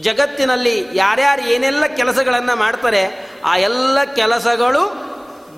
ಜಗತ್ತಿನಲ್ಲಿ ಯಾರ್ಯಾರು ಏನೆಲ್ಲ ಕೆಲಸಗಳನ್ನು ಮಾಡ್ತಾರೆ, ಆ ಎಲ್ಲ ಕೆಲಸಗಳು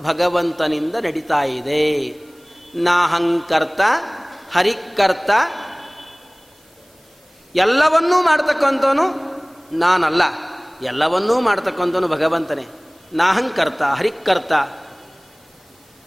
ಭಗವಂತನಿಂದ ನಡೀತಾ ಇದೆ. ನಾಹಂಕರ್ತ ಹರಿಕರ್ತ ಎಲ್ಲವನ್ನೂ ಮಾಡ್ತಕ್ಕಂಥವನು ನಾನಲ್ಲ. ಎಲ್ಲವನ್ನೂ ಮಾಡ್ತಕ್ಕಂಥವನು ಭಗವಂತನೇ. ನಾಹಂಕರ್ತ ಹರಿಕರ್ತ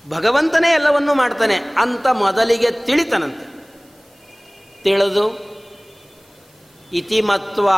ಭಗವಂತನೇ ಎಲ್ಲವನ್ನೂ ಮಾಡ್ತಾನೆ. ಅಂತ ಮೊದಲಿಗೆ ತಿಳಿತನಂತೆ. ತಿಳಿದು, ಇತಿಮತ್ವ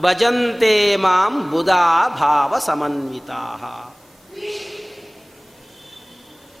ಭಜಂತೆ ಮಾಂ ಬುಧಾ ಭಾವ ಸಮನ್ವಿತಾ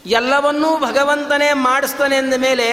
ಎಲ್ಲವನ್ನೂ ಭಗವಂತನೇ ಮಾಡಿಸ್ತಾನೆ ಎಂದ ಮೇಲೆ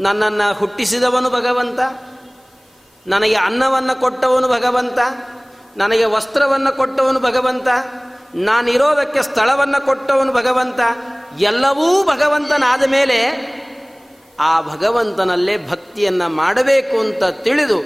ನನ್ನನ್ನು ಹುಟ್ಟಿಸಿದವನು ಭಗವಂತ. ನನಗೆ ಅನ್ನವನ್ನು ಕೊಟ್ಟವನು ಭಗವಂತ, ನನಗೆ ವಸ್ತ್ರವನ್ನು ಕೊಟ್ಟವನು ಭಗವಂತ, ನಾನಿರೋದಕ್ಕೆ ಸ್ಥಳವನ್ನು ಕೊಟ್ಟವನು ಭಗವಂತ, ಎಲ್ಲವೂ ಭಗವಂತನಾದ ಮೇಲೆ ಆ ಭಗವಂತನಲ್ಲೇ ಭಕ್ತಿಯನ್ನು ಮಾಡಬೇಕು ಅಂತ ತಿಳಿದು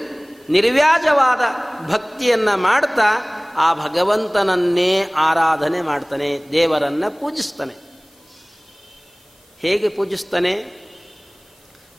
ನಿರ್ವ್ಯಾಜವಾದ ಭಕ್ತಿಯನ್ನು ಮಾಡ್ತಾ ಆ ಭಗವಂತನನ್ನೇ ಆರಾಧನೆ ಮಾಡ್ತಾನೆ, ದೇವರನ್ನು ಪೂಜಿಸ್ತಾನೆ. ಹೇಗೆ ಪೂಜಿಸ್ತಾನೆ?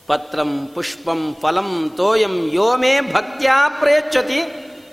ಪತ್ರಂ ಪುಷ್ಪಂ ಫಲಂ ತೋಯಂ ಯೋ ಮೇ ಭಕ್ತ್ಯಾ ಪ್ರಯಚ್ಛತಿ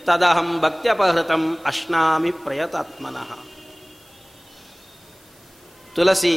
ತದಹಂ ಭಕ್ತ್ಯಪಹೃತಂ ಅಶ್ನಾಮಿ ಪ್ರಯತಾತ್ಮನಃ. ತುಳಸಿ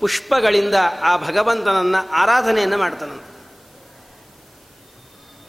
ಪುಷ್ಪಗಳಿಂದ ಆ ಭಗವಂತನನ್ನು ಆರಾಧನೆಯನ್ನು ಮಾಡ್ತಾನಂತ.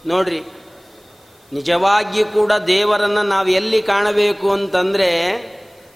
ನೋಡ್ರಿ, ನಿಜವಾಗಿ ಕೂಡ ದೇವರನ್ನು ನಾವು ಎಲ್ಲಿ ಕಾಣಬೇಕು ಅಂತಂದರೆ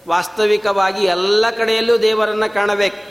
ವಾಸ್ತವಿಕವಾಗಿ ಎಲ್ಲ ಕಡೆಯಲ್ಲೂ ದೇವರನ್ನು ಕಾಣಬೇಕು.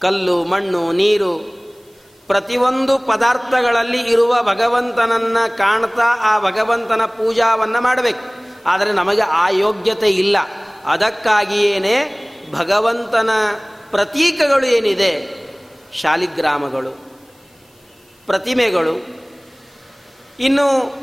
ಕಲ್ಲು, ಮಣ್ಣು, ನೀರು ಪ್ರತಿಯೊಂದು ಪದಾರ್ಥಗಳಲ್ಲಿ ಇರುವ ಭಗವಂತನನ್ನು ಕಾಣ್ತಾ ಆ ಭಗವಂತನ ಪೂಜಾವನ್ನು ಮಾಡಬೇಕು. ಆದರೆ ನಮಗೆ ಆ ಯೋಗ್ಯತೆ ಇಲ್ಲ. ಅದಕ್ಕಾಗಿಯೇ ಭಗವಂತನ ಪ್ರತೀಕಗಳು ಏನಿದೆ? ಶಾಲಿಗ್ರಾಮಗಳು, ಪ್ರತಿಮೆಗಳು. ಇನ್ನು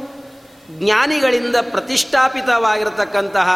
ಜ್ಞಾನಿಗಳಿಂದ ಪ್ರತಿಷ್ಠಾಪಿತವಾಗಿರತಕ್ಕಂತಹ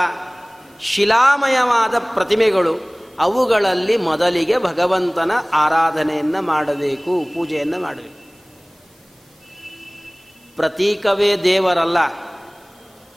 ಶಿಲಾಮಯವಾದ ಪ್ರತಿಮೆಗಳು ಅವುಗಳಲ್ಲಿ ಮೊದಲಿಗೆ ಭಗವಂತನ ಆರಾಧನೆಯನ್ನು ಮಾಡಬೇಕು, ಪೂಜೆಯನ್ನು ಮಾಡಬೇಕು. ಪ್ರತೀಕವೇ ದೇವರಲ್ಲ,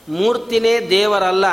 ಮೂರ್ತಿನೇ ದೇವರಲ್ಲ,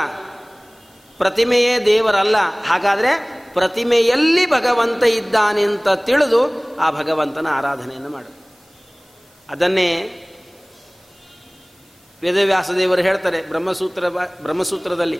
ಪ್ರತಿಮೆಯೇ ದೇವರಲ್ಲ, ಹಾಗಾದರೆ ಪ್ರತಿಮೆಯಲ್ಲಿ ಭಗವಂತ ಇದ್ದಾನೆ ಅಂತ ತಿಳಿದು ಆ ಭಗವಂತನ ಆರಾಧನೆಯನ್ನು ಮಾಡು. ಅದನ್ನೇ ವೇದವ್ಯಾಸದೇವರು ಹೇಳ್ತಾರೆ ಬ್ರಹ್ಮಸೂತ್ರ ಬ್ರಹ್ಮಸೂತ್ರದಲ್ಲಿ.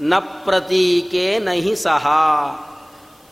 ನ ಪ್ರತೀಕೆ ನಹಿ ಸಹ.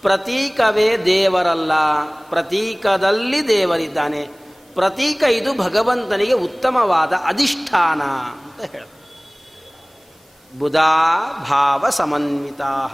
ಪ್ರತೀಕವೇ ದೇವರಲ್ಲ, ಪ್ರತೀಕದಲ್ಲಿ ದೇವರಿದ್ದಾನೆ. ಪ್ರತೀಕ ಇದು ಭಗವಂತನಿಗೆ ಉತ್ತಮವಾದ ಅಧಿಷ್ಠಾನ ಅಂತ ಹೇಳ ಬುಧಾ ಭಾವ ಸಮನ್ವಿತಾ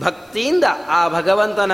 ಭಕ್ತಿಯಿಂದ ಆ ಭಗವಂತನ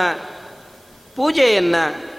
ಪೂಜೆಯನ್ನು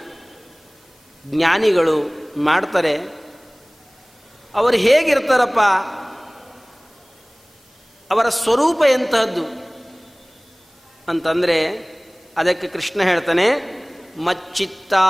ಜ್ಞಾನಿಗಳು ಮಾಡ್ತಾರೆ. ಅವರು ಹೇಗಿರ್ತಾರಪ್ಪ? ಅವರ ಸ್ವರೂಪ ಎಂತಹದ್ದು? ಅಂತಂದರೆ, ಅದಕ್ಕೆ ಕೃಷ್ಣ ಹೇಳ್ತಾನೆ ಮಚ್ಚಿತ್ತಾ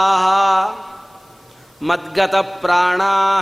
ಮದ್ಗತ ಪ್ರಾಣಾ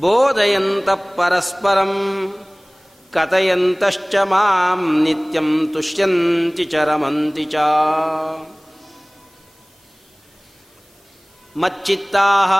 ಬೋಧಯಂತ ಪರಸ್ಪರಂ, ಕಥಯಂತಶ್ಚ ಮಾಂ ನಿತ್ಯಂ ತುಷ್ಯಂತಿ ಚರಮಂತಿ ಚ. ಮಚ್ಚಿತ್ತಾಹ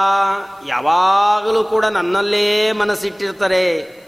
ಯಾವಾಗಲೂ ಕೂಡ ನನ್ನಲ್ಲೇ ಮನಸ್ಸಿಟ್ಟಿರ್ತಾರೆ.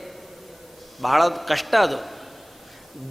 ಬಹಳ ಕಷ್ಟ ಅದು.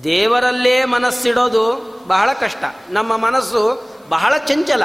ದೇವರಲ್ಲೇ ಮನಸ್ಸಿಡೋದು ಬಹಳ ಕಷ್ಟ. ನಮ್ಮ ಮನಸ್ಸು ಬಹಳ ಚಂಚಲ.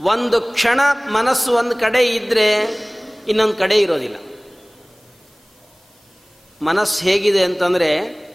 ಒಂದು ಕ್ಷಣ ಮನಸ್ಸು ಒಂದು ಕಡೆ ಇದ್ದರೆ ಇನ್ನೊಂದು ಕಡೆ ಇರೋದಿಲ್ಲ. ಮನಸ್ಸು ಹೇಗಿದೆ ಅಂತಂದರೆ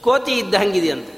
ಕೋತಿ ಇದ್ದಂಗಿದೆ ಅಂತ.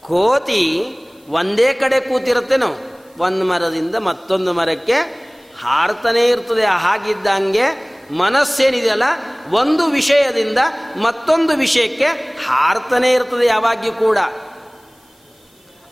ಕೋತಿ ಒಂದೇ ಕಡೆ ಕೂತಿರುತ್ತೆ ನಾವು. ಒಂದು ಮರದಿಂದ ಮತ್ತೊಂದು ಮರಕ್ಕೆ ಹಾರ್ತಾನೇ ಇರ್ತದೆ. ಹಾಗಿದ್ದಂಗೆ ಮನಸ್ಸೇನಿದೆಯಲ್ಲ, ಒಂದು ವಿಷಯದಿಂದ ಮತ್ತೊಂದು ವಿಷಯಕ್ಕೆ ಹಾರ್ತನೇ ಇರ್ತದೆ ಯಾವಾಗ್ಯೂ ಕೂಡ.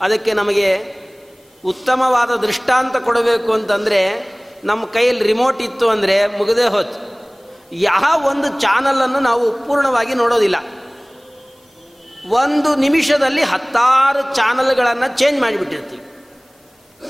ಅದಕ್ಕೆ ನಮಗೆ ಉತ್ತಮವಾದ ದೃಷ್ಟಾಂತ ಕೊಡಬೇಕು ಅಂತಂದರೆ, ನಮ್ಮ ಕೈಯಲ್ಲಿ ರಿಮೋಟ್ ಇತ್ತು ಅಂದರೆ ಮುಗದೇ ಹೋಯ್ತು. ಯಾವ ಒಂದು ಚಾನಲನ್ನು ನಾವು ಪೂರ್ಣವಾಗಿ ನೋಡೋದಿಲ್ಲ. ಒಂದು ನಿಮಿಷದಲ್ಲಿ ಹತ್ತಾರು ಚಾನಲ್ಗಳನ್ನು ಚೇಂಜ್ ಮಾಡಿಬಿಟ್ಟಿರ್ತೀವಿ.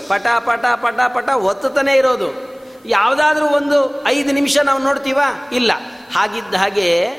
ಪಟ ಪಟ ಪಟ ಪಟ ಒತ್ತುತ್ತಾನೆ ಇರೋದು. ಯಾವುದಾದ್ರೂ ಒಂದು ಐದು ನಿಮಿಷ ನಾವು ನೋಡ್ತೀವ? ಇಲ್ಲ. ಹಾಗಿದ್ದ ಹಾಗೆ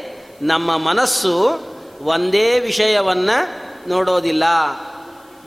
ನಮ್ಮ ಮನಸ್ಸು ಒಂದೇ ವಿಷಯವನ್ನು ನೋಡೋದಿಲ್ಲ.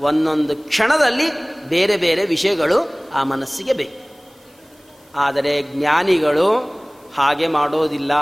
ಒಂದೊಂದು ಕ್ಷಣದಲ್ಲಿ ಬೇರೆ ಬೇರೆ ವಿಷಯಗಳು ಆ ಮನಸ್ಸಿಗೆ ಬೇಕು. ಆದರೆ ಜ್ಞಾನಿಗಳು ಹಾಗೆ ಮಾಡೋದಿಲ್ಲ.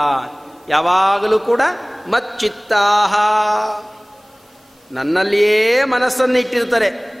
ಯಾವಾಗಲೂ ಕೂಡ ಮಚ್ಚಿತ್ತಾಹ ನನ್ನಲ್ಲಿಯೇ ಮನಸ್ಸನ್ನು ಇಟ್ಟಿರ್ತಾರೆ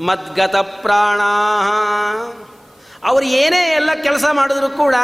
ಮದ್ಗತ ಪ್ರಾಣ ಅವರು ಏನೇ ಎಲ್ಲ ಕೆಲಸ ಮಾಡಿದ್ರು ಕೂಡ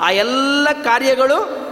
ಆ ಎಲ್ಲ ಕಾರ್ಯಗಳು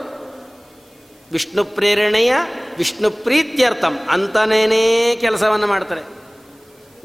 ವಿಷ್ಣು ಪ್ರೇರಣೆಯ, ವಿಷ್ಣು ಪ್ರೀತ್ಯರ್ಥಂ ಅಂತನೇ ಕೆಲಸವನ್ನು ಮಾಡ್ತಾರೆ.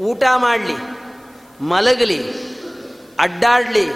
ಊಟ ಮಾಡಲಿ, ಮಲಗಲಿ, ಅಡ್ಡಾಡಲಿ,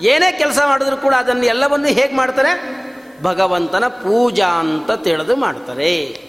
ಏನೇ ಕೆಲಸ ಮಾಡಿದ್ರು ಕೂಡ ಅದನ್ನು ಎಲ್ಲವನ್ನು ಹೇಗೆ ಮಾಡ್ತಾರೆ? ಭಗವಂತನ ಪೂಜಾ ಅಂತ ತಿಳಿದು ಮಾಡ್ತಾರೆ.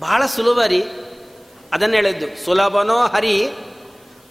ಬಹಳ ಸುಲಭ ರೀ. ಅದನ್ನು ಹೇಳಿದ್ದು, ಸುಲಭನೋ ಹರಿ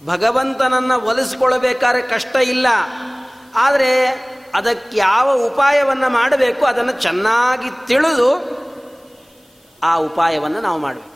ಭಗವಂತನನ್ನು ಒಲಿಸ್ಕೊಳ್ಬೇಕಾದ್ರೆ ಕಷ್ಟ ಇಲ್ಲ. ಆದರೆ ಅದಕ್ಕೆ ಯಾವ ಉಪಾಯವನ್ನು ಮಾಡಬೇಕು ಅದನ್ನು ಚೆನ್ನಾಗಿ ತಿಳಿದು ಆ ಉಪಾಯವನ್ನು ನಾವು ಮಾಡಬೇಕು.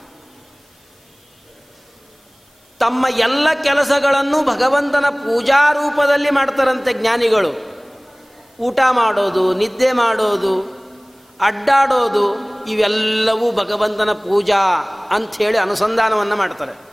ತಮ್ಮ ಎಲ್ಲ ಕೆಲಸಗಳನ್ನು ಭಗವಂತನ ಪೂಜಾ ರೂಪದಲ್ಲಿ ಮಾಡ್ತಾರಂತೆ ಜ್ಞಾನಿಗಳು. ಊಟ ಮಾಡೋದು, ನಿದ್ದೆ ಮಾಡೋದು, ಅಡ್ಡಾಡೋದು, ಇವೆಲ್ಲವೂ ಭಗವಂತನ ಪೂಜಾ ಅಂಥೇಳಿ ಅನುಸಂಧಾನವನ್ನು ಮಾಡ್ತಾರೆ.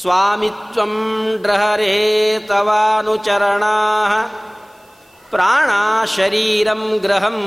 स्वामित्वं ड्रहरे तवानुचरणाः प्राणाशरीरं शरीरम् गृहम्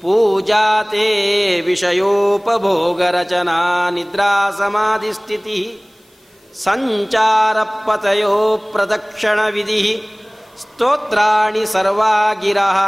पूजा ते विषयोपभोगरचनानिद्रासमाधिस्थितिः सञ्चारपतयो प्रदक्षिणविधिः स्तोत्राणि सर्वा गिरः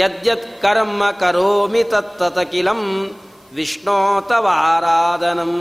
यद्यत्कर्म करोमि तत्तत किलं विष्णो तवाराधनम्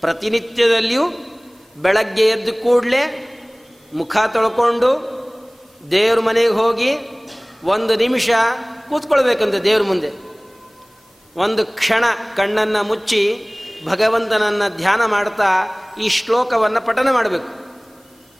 ಪ್ರತಿನಿತ್ಯದಲ್ಲಿಯೂ ಬೆಳಗ್ಗೆ ಎದ್ದು ಕೂಡಲೇ ಮುಖ ತೊಳ್ಕೊಂಡು ದೇವ್ರ ಮನೆಗೆ ಹೋಗಿ ಒಂದು ನಿಮಿಷ ಕೂತ್ಕೊಳ್ಬೇಕಂತೆ ದೇವ್ರ ಮುಂದೆ. ಒಂದು ಕ್ಷಣ ಕಣ್ಣನ್ನು ಮುಚ್ಚಿ ಭಗವಂತನನ್ನು ಧ್ಯಾನ ಮಾಡ್ತಾ ಈ ಶ್ಲೋಕವನ್ನು ಪಠನ ಮಾಡಬೇಕು.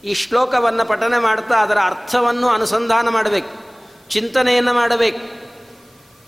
ಈ ಶ್ಲೋಕವನ್ನು ಪಠನೆ ಮಾಡ್ತಾ ಅದರ ಅರ್ಥವನ್ನು ಅನುಸಂಧಾನ ಮಾಡಬೇಕು. ಚಿಂತನೆಯನ್ನು ಮಾಡಬೇಕು.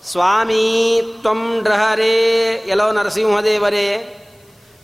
ಸ್ವಾಮಿ ತ್ವಂ ಡ್ರಹರೇ ಎಲ್ಲೋ ನರಸಿಂಹದೇವರೇ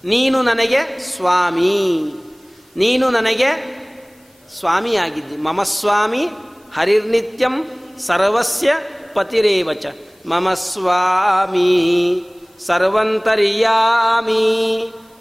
ನೀನು ನನಗೆ ಸ್ವಾಮಿ. ನೀನು ನನಗೆ ಸ್ವಾಮಿಯಾಗಿದ್ದಿ. ಮಮ ಸ್ವಾಮಿ ಹರಿರ್ನಿತ್ಯಂ ಸರ್ವಸ್ಯ ಪತಿರೇವಚ. ಮಮ ಸ್ವಾಮಿ ಸರ್ವಂತರ್ಯಾಮಿ.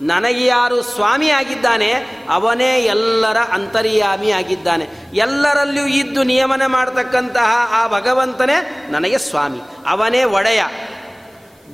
ನನಗೆ ಯಾರು ಸ್ವಾಮಿ ಆಗಿದ್ದಾನೆ ಅವನೇ ಎಲ್ಲರ ಅಂತರ್ಯಾಮಿ ಆಗಿದ್ದಾನೆ. ಎಲ್ಲರಲ್ಲಿಯೂ ಇದ್ದು ನಿಯಮನ ಮಾಡತಕ್ಕಂತಹ ಆ ಭಗವಂತನೇ ನನಗೆ ಸ್ವಾಮಿ. ಅವನೇ ಒಡೆಯ.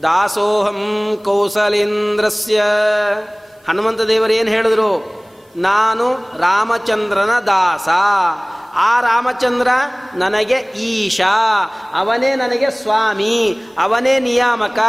ದಾಸೋಹಂ ಕೌಸಲೇಂದ್ರಸ್ಯ. ಹನುಮಂತ ದೇವರು ಏನು ಹೇಳಿದ್ರು? ನಾನು ರಾಮಚಂದ್ರನ ದಾಸ. ಆ ರಾಮಚಂದ್ರ ನನಗೆ ಈಶಾ. ಅವನೇ ನನಗೆ ಸ್ವಾಮಿ. ಅವನೇ ನಿಯಾಮಕ.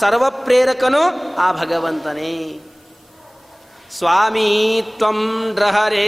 ಸರ್ವಪ್ರೇರಕನು ಆ ಭಗವಂತನೇ. ಸ್ವಾಮಿ ತ್ವಂ ಡ್ರಹರೇ.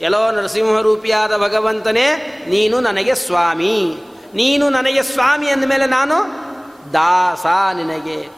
ಎಲ್ಲೋ ನರಸಿಂಹರೂಪಿಯಾದ ಭಗವಂತನೇ, ನೀನು ನನಗೆ ಸ್ವಾಮಿ. ನೀನು ನನಗೆ ಸ್ವಾಮಿ ಅಂದಮೇಲೆ ನಾನು ದಾಸ ನಿನಗೆ.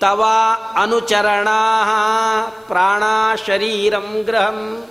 ತವ ಅನುಚರಣ ಪ್ರಾಣ ಶರೀರಂ ಗ್ರಹಂ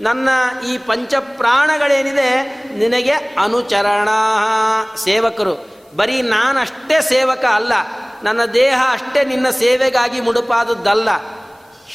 ನನ್ನ ಈ ಪಂಚ ಪ್ರಾಣಗಳೇನಿದೆ ನಿನಗೆ ಅನುಚರಣ. ಸೇವಕರು, ಬರೀ ನಾನಷ್ಟೇ ಸೇವಕ ಅಲ್ಲ, ನನ್ನ ದೇಹ ಅಷ್ಟೇ ನಿನ್ನ ಸೇವೆಗಾಗಿ ಮುಡುಪಾದದ್ದಲ್ಲ.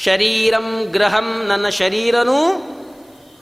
ಶರೀರಂ ಗ್ರಹಂ ನನ್ನ ಶರೀರನೂ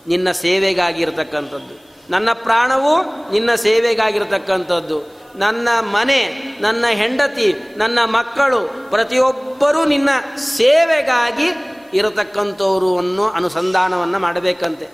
ನಿನ್ನ ಸೇವೆಗಾಗಿರ್ತಕ್ಕಂಥದ್ದು ನನ್ನ ಪ್ರಾಣವು ನಿನ್ನ ಸೇವೆಗಾಗಿರ್ತಕ್ಕಂಥದ್ದು ನನ್ನ ಮನೆ, ನನ್ನ ಹೆಂಡತಿ, ನನ್ನ ಮಕ್ಕಳು, ಪ್ರತಿಯೊಬ್ಬರೂ ನಿನ್ನ ಸೇವೆಗಾಗಿ ಇರತಕ್ಕಂಥವರು ಅನ್ನೋ ಅನುಸಂಧಾನವನ್ನು ಮಾಡಬೇಕಂತೆ.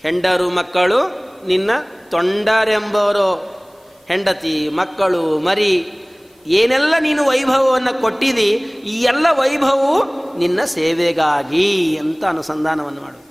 ಹೆಂಡರು, ಮಕ್ಕಳು ನಿನ್ನ ತೊಂಡರೆಂಬವರು. ಹೆಂಡತಿ, ಮಕ್ಕಳು, ಮರಿ, ಏನೆಲ್ಲ ನೀನು ವೈಭವವನ್ನು ಕೊಟ್ಟಿದಿ, ಈ ಎಲ್ಲ ವೈಭವವು ನಿನ್ನ ಸೇವೆಗಾಗಿ ಅಂತ ಅನುಸಂಧಾನವನ್ನು ಮಾಡು.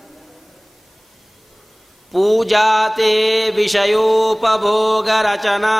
ಪೂಜಾತೆ ವಿಷಯೋಪಭೋಗ ರಚನಾ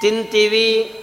ತಿಂತೀವಿ,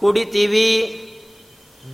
ಕುಡಿತೀವಿ,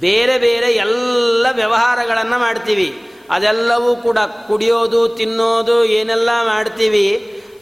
ಬೇರೆ ಬೇರೆ ಎಲ್ಲ ವ್ಯವಹಾರಗಳನ್ನು ಮಾಡ್ತೀವಿ. ಅದೆಲ್ಲವೂ ಕೂಡ ಕುಡಿಯೋದು, ತಿನ್ನೋದು, ಏನೆಲ್ಲ ಮಾಡ್ತೀವಿ.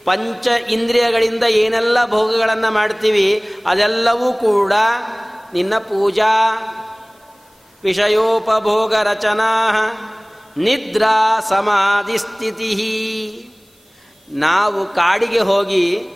ಪಂಚ ಇಂದ್ರಿಯಗಳಿಂದ ಏನೆಲ್ಲ ಭೋಗಗಳನ್ನು ಮಾಡ್ತೀವಿ, ಅದೆಲ್ಲವೂ ಕೂಡ ನಿನ್ನ ಪೂಜಾ ವಿಷಯೋಪಭೋಗ ರಚನಾ ನಿದ್ರಾ ಸಮಾಧಿ ಸ್ಥಿತಿ ನಾವು ಕಾಡಿಗೆ ಹೋಗಿ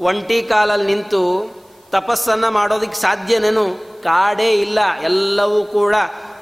ಒಂಟಿ ಕಾಲಲ್ಲಿ ನಿಂತು ತಪಸ್ಸನ್ನು ಮಾಡೋದಕ್ಕೆ ಸಾಧ್ಯನೇನು? ಕಾಡೇ ಇಲ್ಲ. ಎಲ್ಲವೂ ಕೂಡ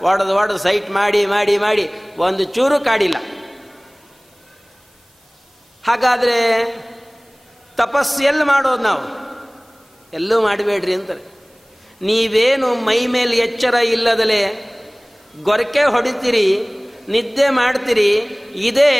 ಒಡೆದು ಒಡೆದು ಸೈಟ್ ಮಾಡಿ ಮಾಡಿ ಮಾಡಿ ಒಂದು ಚೂರು ಕಾಡಿಲ್ಲ. ಹಾಗಾದರೆ ತಪಸ್ಸು ಎಲ್ಲಿ ಮಾಡೋದು ನಾವು? ಎಲ್ಲೂ ಮಾಡಬೇಡ್ರಿ ಅಂತಾರೆ. ನೀವೇನು ಮೈ ಮೇಲೆ ಎಚ್ಚರ ಇಲ್ಲದಲೇ ಗೊರಕೆ ಹೊಡಿತೀರಿ ನಿದ್ದೆ ಮಾಡ್ತೀರಿ, ಇದೇ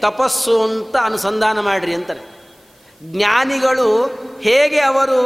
ತಪಸ್ಸು ಅಂತ ಅನುಸಂಧಾನ ಮಾಡಿರಿ ಅಂತಾರೆ. ಜ್ಞಾನಿಗಳು ಹೇಗೆ ಅವರು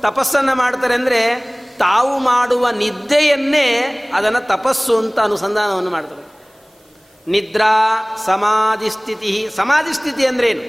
ತಪಸ್ಸನ್ನು ಮಾಡ್ತಾರೆ ಅಂದರೆ, ತಾವು ಮಾಡುವ ನಿದ್ದೆಯನ್ನೇ ಅದನ್ನು ತಪಸ್ಸು ಅಂತ ಅನುಸಂಧಾನವನ್ನು ಮಾಡ್ತಾರೆ. ನಿದ್ರಾ ಸಮಾಧಿ ಸ್ಥಿತಿ ಸಮಾಧಿ ಸ್ಥಿತಿ ಅಂದ್ರೇನು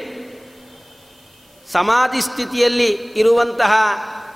ಸಮಾಧಿ ಸ್ಥಿತಿಯಲ್ಲಿ ಇರುವಂತಹ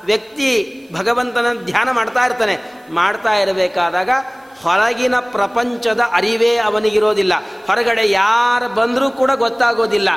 ವ್ಯಕ್ತಿ ಭಗವಂತನ ಧ್ಯಾನ ಮಾಡ್ತಾ ಇರ್ತಾನೆ. ಮಾಡ್ತಾ ಇರಬೇಕಾದಾಗ ಹೊರಗಿನ ಪ್ರಪಂಚದ ಅರಿವೇ ಅವನಿಗಿರೋದಿಲ್ಲ. ಹೊರಗಡೆ ಯಾರು ಬಂದರೂ ಕೂಡ ಗೊತ್ತಾಗೋದಿಲ್ಲ.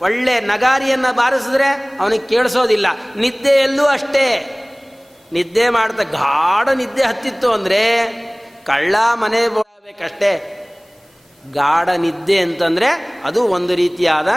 ಒಳ್ಳೆ ನಗಾರಿಯನ್ನು ಬಾರಿಸಿದ್ರೆ ಅವನಿಗೆ ಕೇಳಿಸೋದಿಲ್ಲ. ನಿದ್ದೆಯಲ್ಲೂ ಅಷ್ಟೇ. ನಿದ್ದೆ ಮಾಡ್ತಾ ಗಾಢ ನಿದ್ದೆ ಹತ್ತಿತ್ತು ಅಂದರೆ ಕಳ್ಳ ಮನೆ ಬೋಳಬೇಕಷ್ಟೇ. ಗಾಢ ನಿದ್ದೆ ಅಂತಂದರೆ ಅದು ಒಂದು ರೀತಿಯಾದ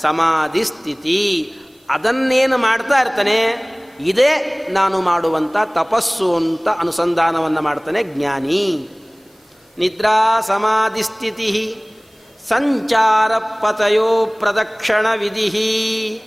ಸಮಾಧಿ ಸ್ಥಿತಿ ಅದನ್ನೇನು ಮಾಡ್ತಾ ಇರ್ತಾನೆ? ಇದೇ ನಾನು ಮಾಡುವಂಥ ತಪಸ್ಸು ಅಂತ ಅನುಸಂಧಾನವನ್ನು ಮಾಡ್ತಾನೆ ಜ್ಞಾನಿ. ನಿದ್ರಾ ಸಮಾಧಿ ಸ್ಥಿತಿ ಸಂಚಾರ ಪತಯೋ ಪ್ರದಕ್ಷಿಣ ವಿಧಿ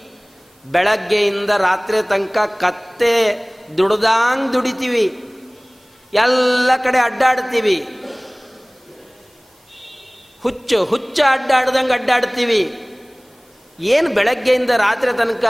ಬೆಳಗ್ಗೆಯಿಂದ ರಾತ್ರಿ ತನಕ ಕತ್ತೆ ದುಡ್ದಾಂಗ್ ದುಡಿತೀವಿ. ಎಲ್ಲ ಕಡೆ ಅಡ್ಡಾಡ್ತೀವಿ. ಹುಚ್ಚು ಹುಚ್ಚು ಅಡ್ಡಾಡ್ದಂಗೆ ಅಡ್ಡಾಡ್ತೀವಿ. ಏನು ಬೆಳಗ್ಗೆಯಿಂದ ರಾತ್ರಿ ತನಕ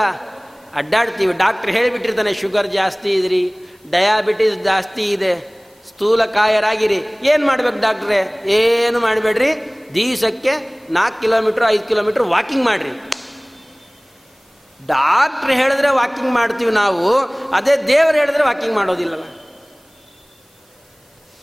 ಅಡ್ಡಾಡ್ತೀವಿ. ಡಾಕ್ಟ್ರ್ ಹೇಳಿಬಿಟ್ಟಿರ್ತಾನೆ, ಶುಗರ್ ಜಾಸ್ತಿ ಇದ್ರಿ, ಡಯಾಬಿಟಿಸ್ ಜಾಸ್ತಿ ಇದೆ, ಸ್ಥೂಲಕಾಯರಾಗಿರಿ. ಏನು ಮಾಡ್ಬೇಕು ಡಾಕ್ಟ್ರೆ? ಏನು ಮಾಡಬೇಡ್ರಿ? ದಿವಸಕ್ಕೆ ನಾಲ್ಕು ಕಿಲೋಮೀಟ್ರ್, ಐದು ಕಿಲೋಮೀಟ್ರ್ ವಾಕಿಂಗ್ ಮಾಡಿರಿ. ಡಾಕ್ಟ್ರ್ ಹೇಳಿದ್ರೆ ವಾಕಿಂಗ್ ಮಾಡ್ತೀವಿ ನಾವು, ಅದೇ ದೇವರು ಹೇಳಿದ್ರೆ ವಾಕಿಂಗ್ ಮಾಡೋದಿಲ್ಲಲ್ಲ.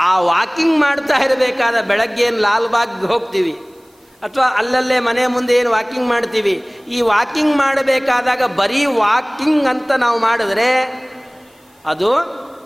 ಆ ವಾಕಿಂಗ್ ಮಾಡ್ತಾ ಇರಬೇಕಾದ ಬೆಳಗ್ಗೆ ಏನು ಲಾಲ್ಬಾಗ್ ಹೋಗ್ತೀವಿ. ಅಥವಾ ಅಲ್ಲಲ್ಲೇ ಮನೆ ಮುಂದೆ ಏನು ವಾಕಿಂಗ್ ಮಾಡ್ತೀವಿ? ಈ ವಾಕಿಂಗ್ ಮಾಡಬೇಕಾದಾಗ ಬರೀ ವಾಕಿಂಗ್ ಅಂತ ನಾವು ಮಾಡಿದ್ರೆ ಅದು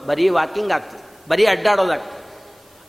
ಬರೀ ವಾಕಿಂಗ್ ಆಗ್ತದೆ. ಬರೀ ಅಡ್ಡಾಡೋದಾಗ್ತದೆ.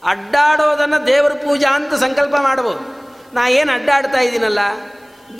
ಅಡ್ಡಾಡೋದನ್ನು ದೇವರ ಪೂಜಾ ಅಂತ ಸಂಕಲ್ಪ ಮಾಡ್ಬೋದು. ನಾ ಏನು ಅಡ್ಡಾಡ್ತಾ ಇದ್ದೀನಲ್ಲ?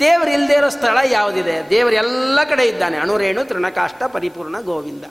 ದೇವರು ಇಲ್ಲದೆ ಇರೋ ಸ್ಥಳ ಯಾವುದಿದೆ? ಎಲ್ಲ ಕಡೆ ಇದ್ದಾನೆ. ಅಣುರೇಣು, ತೃಣಕಾಷ್ಟ, ಪರಿಪೂರ್ಣ, ಗೋವಿಂದ.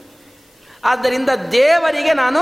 ಆದ್ದರಿಂದ ದೇವರಿಗೆ ನಾನು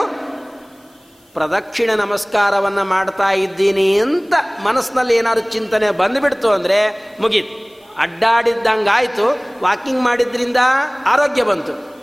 ಪ್ರದಕ್ಷಿಣ ನಮಸ್ಕಾರವನ್ನು ಮಾಡ್ತಾ ಇದ್ದೀನಿ ಅಂತ ಮನಸ್ಸಿನಲ್ಲಿ ಏನಾದ್ರು ಚಿಂತನೆ ಬಂದುಬಿಡ್ತು ಅಂದರೆ ಮುಗೀತು. ಅಡ್ಡಾಡಿದ್ದಂಗಾಯಿತು. ವಾಕಿಂಗ್ ಮಾಡಿದ್ರಿಂದ ಆರೋಗ್ಯ ಬಂತು.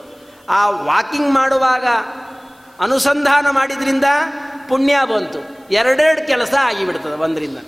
ಆ ವಾಕಿಂಗ್ ಮಾಡುವಾಗ ಅನುಸಂಧಾನ ಮಾಡಿದ್ರಿಂದ ಪುಣ್ಯ ಬಂತು. ಎರಡೆರಡು ಕೆಲಸ ಆಗಿಬಿಡ್ತದೆ ಒಂದರಿಂದ.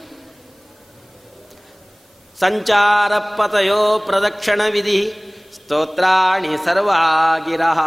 ಸಂಚಾರ ಪತಯೋ ಪ್ರದಕ್ಷಿಣ ವಿಧಿ ಸ್ತೋತ್ರಾಣಿ ಸರ್ವಾಗಿರಹ.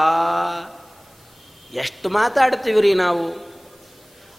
ಎಷ್ಟು ಮಾತಾಡ್ತೀವಿ ರೀ ನಾವು?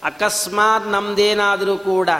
ಅಕಸ್ಮಾತ್ ನಮ್ದೇನಾದರೂ ಕೂಡ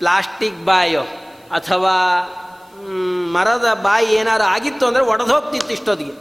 ಪ್ಲಾಸ್ಟಿಕ್ ಬಾಯೋ ಅಥವಾ ಮರದ ಬಾಯಿ ಏನಾರು ಆಗಿತ್ತು ಅಂದರೆ ಒಡೆದು ಹೋಗ್ತಿತ್ತು ಇಷ್ಟೊತ್ತಿಗೆ.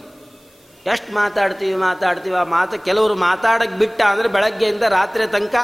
ಎಷ್ಟು ಮಾತಾಡ್ತೀವಿ ಮಾತಾಡ್ತೀವಿ, ಆ ಮಾತು ಕೆಲವರು ಮಾತಾಡಕ್ಕೆ ಬಿಟ್ಟ ಅಂದರೆ ಬೆಳಗ್ಗೆಯಿಂದ ರಾತ್ರಿ ತನಕ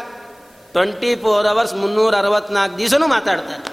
ಟ್ವೆಂಟಿ ಫೋರ್ ಅವರ್ಸ್ ಮುನ್ನೂರ ಅರವತ್ನಾಲ್ಕು ದಿವಸನೂ ಮಾತಾಡ್ತಾರೆ.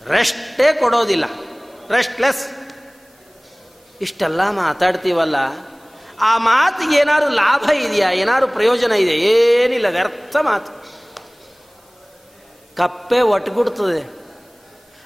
ರೆಸ್ಟೇ ಕೊಡೋದಿಲ್ಲ. ರೆಸ್ಟ್ಲೆಸ್ ಇಷ್ಟೆಲ್ಲ ಮಾತಾಡ್ತೀವಲ್ಲ ಆ ಮಾತಿಗೆ ಏನಾದ್ರು ಲಾಭ ಇದೆಯಾ? ಏನಾದ್ರು ಪ್ರಯೋಜನ ಇದೆ ಏನಿಲ್ಲ, ವ್ಯರ್ಥ ಮಾತು. ಕಪ್ಪೆ ಒಟ್ಟುಗುಡ್ತದೆ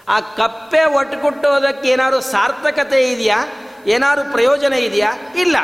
ಆ ಕಪ್ಪೆ ಒಟ್ಟುಗುಟ್ಟೋದಕ್ಕೆ ಏನಾದ್ರು ಸಾರ್ಥಕತೆ ಇದೆಯಾ? ಏನಾದ್ರು ಪ್ರಯೋಜನ ಇದೆಯಾ? ಇಲ್ಲ.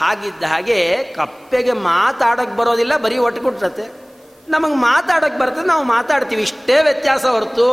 ಹಾಗಿದ್ದ ಹಾಗೆ ಕಪ್ಪೆಗೆ ಮಾತಾಡಕ್ಕೆ ಬರೋದಿಲ್ಲ, ಬರೀ ಒಟ್ಟುಗುಟ್ಟತ್ತೆ ನಮಗೆ ಮಾತಾಡಕ್ಕೆ ಬರ್ತದೆ ನಾವು ಮಾತಾಡ್ತೀವಿ. ಇಷ್ಟೇ ವ್ಯತ್ಯಾಸ ಹೊರತು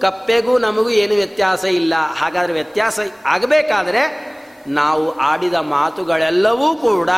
ಕಪ್ಪೆಗೂ ನಮಗೂ ಏನು ವ್ಯತ್ಯಾಸ ಇಲ್ಲ. ಹಾಗಾದರೆ ವ್ಯತ್ಯಾಸ ಆಗಬೇಕಾದ್ರೆ ನಾವು ಆಡಿದ ಮಾತುಗಳೆಲ್ಲವೂ ಕೂಡ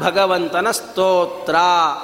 ಭಗವಂತನ ಸ್ತೋತ್ರ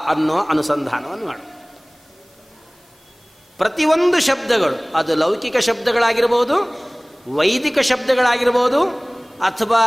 ಅನ್ನೋ ಅನುಸಂಧಾನವನ್ನು ಮಾಡ. ಪ್ರತಿಯೊಂದು ಶಬ್ದಗಳು, ಅದು ಲೌಕಿಕ ಶಬ್ದಗಳಾಗಿರ್ಬೋದು, ವೈದಿಕ ಶಬ್ದಗಳಾಗಿರ್ಬೋದು, ಅಥವಾ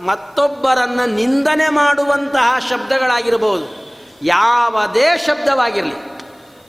ಮತ್ತೊಬ್ಬರನ್ನು ನಿಂದನೆ ಮಾಡುವಂತಹ ಶಬ್ದಗಳಾಗಿರ್ಬೋದು, ಯಾವುದೇ ಶಬ್ದವಾಗಿರಲಿ,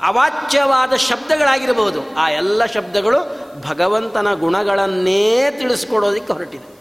ಅವಾಚ್ಯವಾದ ಶಬ್ದಗಳಾಗಿರ್ಬೋದು, ಆ ಎಲ್ಲ ಶಬ್ದಗಳು ಭಗವಂತನ ಗುಣಗಳನ್ನೇ ತಿಳಿಸ್ಕೊಡೋದಕ್ಕೆ ಹೊರಟಿದೆ.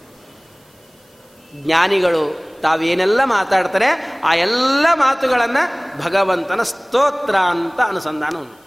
ಜ್ಞಾನಿಗಳು ತಾವೇನೆಲ್ಲ ಮಾತಾಡ್ತಾರೆ, ಆ ಎಲ್ಲ ಮಾತುಗಳನ್ನು ಭಗವಂತನ ಸ್ತೋತ್ರ ಅಂತ ಅನುಸಂಧಾನ ಉಂಟು.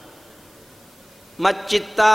ಮಚ್ಚಿತ್ತಾ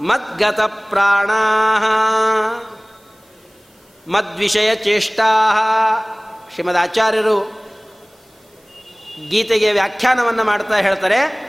ಮದ್ಗತ ಪ್ರಾಣ ಮದ್ವಿಷಯ ಚೇಷ್ಟಾ ಶ್ರೀಮದ್ ಆಚಾರ್ಯರು ಗೀತೆಗೆ ವ್ಯಾಖ್ಯಾನವನ್ನು ಮಾಡ್ತಾ ಹೇಳ್ತಾರೆ,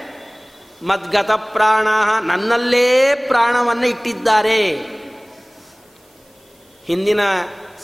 ಮದ್ಗತ ಪ್ರಾಣ ನನ್ನಲ್ಲೇ ಪ್ರಾಣವನ್ನು ಇಟ್ಟಿದ್ದಾರೆ. ಹಿಂದಿನ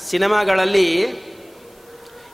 ಸಿನಿಮಾಗಳಲ್ಲಿ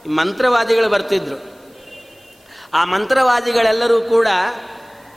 ಮಂತ್ರವಾದಿಗಳು ಬರ್ತಿದ್ರು. ಆ ಮಂತ್ರವಾದಿಗಳೆಲ್ಲರೂ ಕೂಡ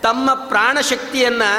ತಮ್ಮ ಪ್ರಾಣಶಕ್ತಿಯನ್ನು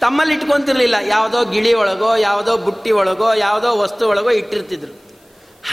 ತಮ್ಮಲ್ಲಿ ಇಟ್ಕೊತಿರ್ಲಿಲ್ಲ ಯಾವುದೋ ಗಿಳಿ ಒಳಗೋ, ಯಾವುದೋ ಬುಟ್ಟಿ ಒಳಗೋ, ಯಾವುದೋ ವಸ್ತು ಒಳಗೋ ಇಟ್ಟಿರ್ತಿದ್ರು.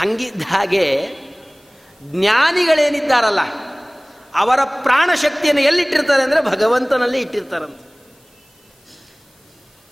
ಹಂಗಿದ್ದ ಹಾಗೆ ಜ್ಞಾನಿಗಳೇನಿದ್ದಾರಲ್ಲ, ಅವರ ಪ್ರಾಣಶಕ್ತಿಯನ್ನು ಎಲ್ಲಿಟ್ಟಿರ್ತಾರೆ ಅಂದರೆ ಭಗವಂತನಲ್ಲಿ ಇಟ್ಟಿರ್ತಾರಂತ.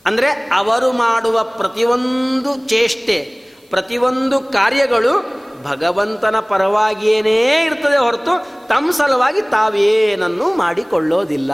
ಅಂದರೆ ಅವರು ಮಾಡುವ ಪ್ರತಿಯೊಂದು ಚೇಷ್ಟೆ ಪ್ರತಿಯೊಂದು ಕಾರ್ಯಗಳು ಭಗವಂತನ ಪರವಾಗಿಯೇನೇ ಇರ್ತದೆ ಹೊರತು ತಮ್ಮ ಸಲುವಾಗಿ ತಾವೇನನ್ನು ಮಾಡಿಕೊಳ್ಳೋದಿಲ್ಲ.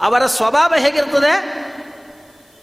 ಅವರ ಸ್ವಭಾವ ಹೇಗಿರ್ತದೆ?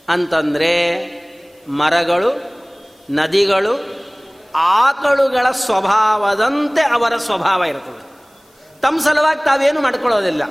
ಅಂತಂದರೆ ಮರಗಳು, ನದಿಗಳು, ಆಕಳುಗಳ ಸ್ವಭಾವದಂತೆ ಅವರ ಸ್ವಭಾವ ಇರ್ತದೆ. ತಮ್ಮ ಸಲುವಾಗಿ ತಾವೇನು ಮಾಡಿಕೊಳ್ಳೋದಿಲ್ಲ.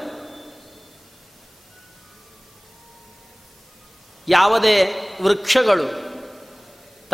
ಯಾವುದೇ ವೃಕ್ಷಗಳು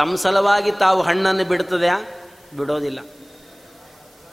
ತಮ್ಮ ಸಲುವಾಗಿ ತಾವು ಹಣ್ಣನ್ನು ಬಿಡ್ತದೆಯಾ ಬಿಡೋದಿಲ್ಲ.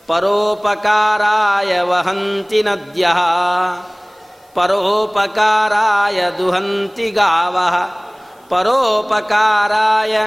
ಪರೋಪಕಾರಾಯ ವಹಂತಿ ನದ್ಯ. ಪರೋಪಕಾರಾಯ ದುಹಂತಿ ಗಾವ. ಪರೋಪಕಾರಾಯ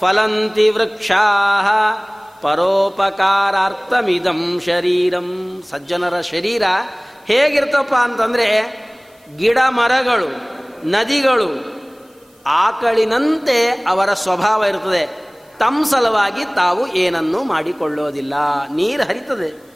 ಫಲಂತಿ ವೃಕ್ಷಾ. ಪರೋಪಕಾರಾರ್ಥಮಿದಂ ಶರೀರಂ. ಸಜ್ಜನರ ಶರೀರ ಹೇಗಿರ್ತಪ್ಪ ಅಂತಂದರೆ ಗಿಡ ಮರಗಳು ನದಿಗಳು ಆಕಳಿನಂತೆ ಅವರ ಸ್ವಭಾವ ಇರ್ತದೆ ತಮ್ಮ ಸಲುವಾಗಿ ತಾವು ಏನನ್ನೂ ಮಾಡಿಕೊಳ್ಳೋದಿಲ್ಲ. ನೀರು ಹರಿತದೆ.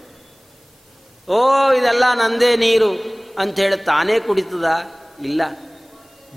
ಓ, ಇದೆಲ್ಲ ನಂದೇ ನೀರು ಅಂಥೇಳಿ ತಾನೇ ಕುಡಿತದ? ಇಲ್ಲ.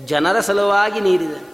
ಜನರ ಸಲುವಾಗಿ ನೀರಿದೆ.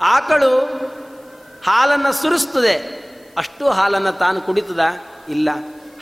ಆಕಳು ಹಾಲನ್ನು ಸುರಿಸ್ತದೆ. ಅಷ್ಟು ಹಾಲನ್ನು ತಾನು ಕುಡಿತದ? ಇಲ್ಲ.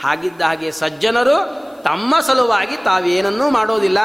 ಹಾಗಿದ್ದ ಹಾಗೆ ಸಜ್ಜನರು ತಮ್ಮ ಸಲುವಾಗಿ ತಾವೇನನ್ನೂ ಮಾಡೋದಿಲ್ಲ.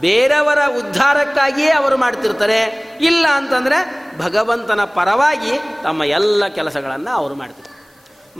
ಬೇರೆಯವರ ಉದ್ಧಾರಕ್ಕಾಗಿಯೇ ಅವರು ಮಾಡ್ತಿರ್ತಾರೆ. ಇಲ್ಲ ಅಂತಂದರೆ ಭಗವಂತನ ಪರವಾಗಿ ತಮ್ಮ ಎಲ್ಲ ಕೆಲಸಗಳನ್ನು ಅವರು ಮಾಡ್ತಾರೆ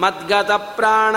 ಮದ್ಗತ ಪ್ರಾಣ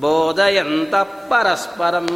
ಬೋಧಯಂತ ಪರಸ್ಪರಂ.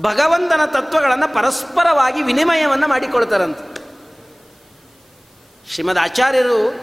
ಭಗವಂತನ ತತ್ವಗಳನ್ನು ಪರಸ್ಪರವಾಗಿ ವಿನಿಮಯವನ್ನು ಮಾಡಿಕೊಳ್ತಾರಂತ. ಶ್ರೀಮದ್ ಆಚಾರ್ಯರು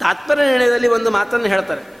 ತಾತ್ಪರ್ಯ ನಿರ್ಣಯದಲ್ಲಿ ಒಂದು ಮಾತನ್ನು ಹೇಳ್ತಾರೆ.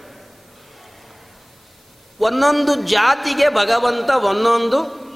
ಒಂದೊಂದು ಜಾತಿಗೆ ಭಗವಂತ ಒಂದೊಂದು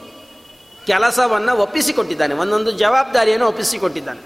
ಕೆಲಸವನ್ನು ಒಪ್ಪಿಸಿಕೊಟ್ಟಿದ್ದಾನೆ, ಒಂದೊಂದು ಜವಾಬ್ದಾರಿಯನ್ನು ಒಪ್ಪಿಸಿಕೊಟ್ಟಿದ್ದಾನೆ.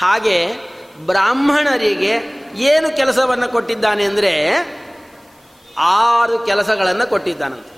ಹಾಗೆ ಬ್ರಾಹ್ಮಣರಿಗೆ ಏನು ಕೆಲಸವನ್ನು ಕೊಟ್ಟಿದ್ದಾನೆ ಅಂದರೆ ಆರು ಕೆಲಸಗಳನ್ನು ಕೊಟ್ಟಿದ್ದಾನಂತೆ.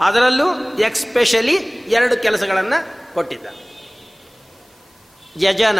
ಅದರಲ್ಲೂ ಎಕ್ಸ್ಪೆಷಲಿ ಎರಡು ಕೆಲಸಗಳನ್ನು ಕೊಟ್ಟಿದ್ದಾನೆ. ಯಜನ,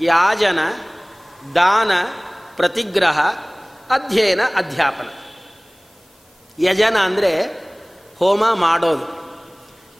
ಯಾಜನ, ದಾನ, ಪ್ರತಿಗ್ರಹ, ಅಧ್ಯಯನ, ಅಧ್ಯಾಪನ. ಯಜನ ಅಂದರೆ ಹೋಮ ಮಾಡೋದು.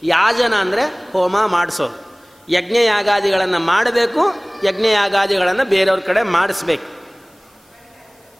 ಯಾಜನ ಅಂದರೆ ಹೋಮ ಮಾಡಿಸೋದು. ಯಜ್ಞಯಾಗಾದಿಗಳನ್ನು ಮಾಡಬೇಕು, ಯಜ್ಞಯಾಗಾದಿಗಳನ್ನು ಬೇರೆಯವ್ರ ಕಡೆ ಮಾಡಿಸ್ಬೇಕು.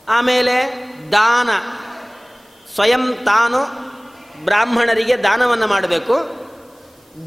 ಆಮೇಲೆ ದಾನ. ಸ್ವಯಂ ತಾನು ಬ್ರಾಹ್ಮಣರಿಗೆ ದಾನವನ್ನು ಮಾಡಬೇಕು.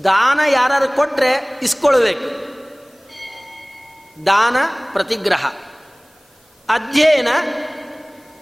ದಾನ ಯಾರು ಕೊಟ್ಟರೆ ಇಸ್ಕೊಳ್ಬೇಕು. ದಾನ ಪ್ರತಿಗ್ರಹ. ಅಧ್ಯಯನ,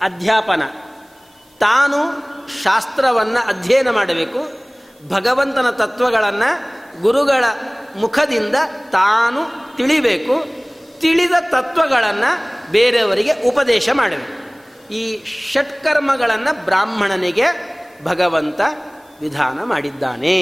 ಅಧ್ಯಾಪನ. ತಾನು ಶಾಸ್ತ್ರವನ್ನು ಅಧ್ಯಯನ ಮಾಡಬೇಕು. ಭಗವಂತನ ತತ್ವಗಳನ್ನು ಗುರುಗಳ ಮುಖದಿಂದ ತಾನು ತಿಳಿಬೇಕು, ತಿಳಿದ ತತ್ವಗಳನ್ನು ಬೇರೆಯವರಿಗೆ ಉಪದೇಶ ಮಾಡಬೇಕು ಈ ಷಟ್ಕರ್ಮಗಳನ್ನು ಬ್ರಾಹ್ಮಣನಿಗೆ ಭಗವಂತ ವಿಧಾನ ಮಾಡಿದ್ದಾನೆ.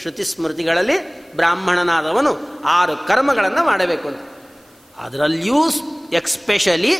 ಶ್ರುತಿ ಸ್ಮೃತಿಗಳಲ್ಲಿ ಬ್ರಾಹ್ಮಣನಾದವನು ಆರು ಕರ್ಮಗಳನ್ನು ಮಾಡಬೇಕು ಅಂತ. ಅದರಲ್ಲಿಯೂ ಎಕ್ಸ್ಪೆಷಲಿ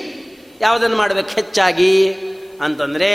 ಯಾವುದನ್ನು ಮಾಡಬೇಕು ಹೆಚ್ಚಾಗಿ ಅಂತಂದರೆ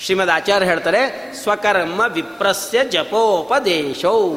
ಶ್ರೀಮದ್ ಆಚಾರ್ಯ ಹೇಳ್ತಾರೆ, ಸ್ವಕರ್ಮ ವಿಪ್ರಸ್ಯ ಜಪೋಪದೇಶೌ.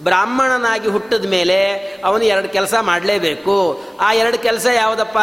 ಬ್ರಾಹ್ಮಣನಾಗಿ ಹುಟ್ಟಿದ ಮೇಲೆ ಅವನು ಎರಡು ಕೆಲಸ ಮಾಡಲೇಬೇಕು. ಆ ಎರಡು ಕೆಲಸ ಯಾವುದಪ್ಪ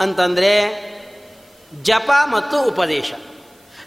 ಅಂತಂದರೆ, ಜಪ ಮತ್ತು ಉಪದೇಶ.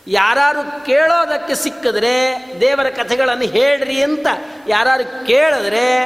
ಯಾರು ಕೇಳೋದಕ್ಕೆ ಸಿಕ್ಕಿದ್ರೆ ದೇವರ ಕಥೆಗಳನ್ನು ಹೇಳ್ರಿ ಅಂತ ಯಾರು ಕೇಳಿದ್ರೆ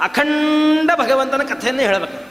ಅಖಂಡ ಭಗವಂತನ ಕಥೆಯನ್ನು ಹೇಳಬೇಕು.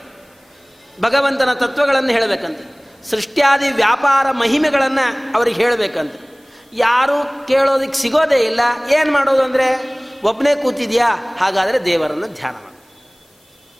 ಭಗವಂತನ ತತ್ವಗಳನ್ನು ಹೇಳಬೇಕಂತೆ. ಸೃಷ್ಟ್ಯಾದಿ ವ್ಯಾಪಾರ ಮಹಿಮೆಗಳನ್ನು ಅವ್ರಿಗೆ ಹೇಳಬೇಕಂತೆ. ಯಾರು ಕೇಳೋದಕ್ಕೆ ಸಿಗೋದೇ ಇಲ್ಲ. ಏನು ಮಾಡೋದು ಅಂದರೆ ಒಬ್ಬನೇ ಕೂತಿದ್ಯಾ? ಹಾಗಾದರೆ ದೇವರನ್ನು ಧ್ಯಾನ ಮಾಡಿ.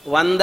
ಒಂದ,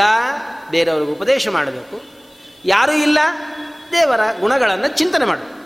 ಬೇರೆಯವ್ರಿಗೆ ಉಪದೇಶ ಮಾಡಬೇಕು. ಯಾರೂ ಇಲ್ಲ, ದೇವರ ಗುಣಗಳನ್ನು ಚಿಂತನೆ ಮಾಡು.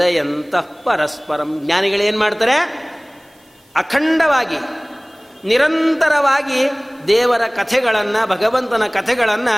ಎಂತಃ ಪರಸ್ಪರಂ. ಜ್ಞಾನಿಗಳೇನು ಮಾಡ್ತಾರೆ? ಅಖಂಡವಾಗಿ ನಿರಂತರವಾಗಿ ದೇವರ ಕಥೆಗಳನ್ನು, ಭಗವಂತನ ಕಥೆಗಳನ್ನು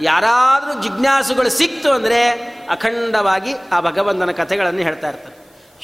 ಯಾರಾದರೂ ಜಿಜ್ಞಾಸುಗಳು ಸಿಕ್ತು ಅಂದರೆ ಅಖಂಡವಾಗಿ ಆ ಭಗವಂತನ ಕಥೆಗಳನ್ನು ಹೇಳ್ತಾ ಇರ್ತಾರೆ.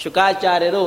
ಶುಕಾಚಾರ್ಯರು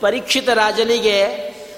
ಪರೀಕ್ಷಿತ ರಾಜನಿಗೆ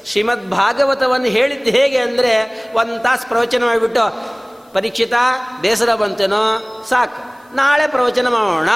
ಶ್ರೀಮದ್ ಭಾಗವತವನ್ನು ಹೇಳಿದ್ದು ಹೇಗೆ ಅಂದರೆ ಒಂದು ತಾಸು ಪ್ರವಚನ ಮಾಡಿಬಿಟ್ಟು, ಪರೀಕ್ಷಿತ, ಬೇಸರ ಬಂತೇನೋ, ಸಾಕು, ನಾಳೆ ಪ್ರವಚನ ಮಾಡೋಣ.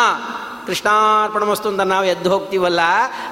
ಕೃಷ್ಣಾರ್ಪಣ ವಸ್ತು ಅಂತ ನಾವು ಎದ್ದು ಹೋಗ್ತೀವಲ್ಲ,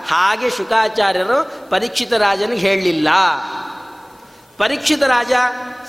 ಹಾಗೆ ಶುಕಾಚಾರ್ಯರು ಪರೀಕ್ಷಿತ ರಾಜನಿಗೆ ಹೇಳಲಿಲ್ಲ. ಪರೀಕ್ಷಿತ ರಾಜ,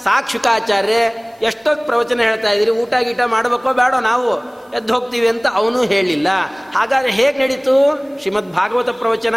ಸಾಕ್ಷುಕಾಚಾರ್ಯ ಎಷ್ಟೊತ್ತು ಪ್ರವಚನ ಹೇಳ್ತಾ ಇದ್ದೀರಿ? ಊಟ ಗೀಟ ಮಾಡಬೇಕೋ ಬೇಡೋ ನಾವು? ಎದ್ದು ಹೋಗ್ತೀವಿ ಅಂತ ಅವನು ಹೇಳಿಲ್ಲ. ಹಾಗಾದರೆ ಹೇಗೆ ನಡೀತು? ಶ್ರೀಮದ್ ಭಾಗವತ ಪ್ರವಚನ,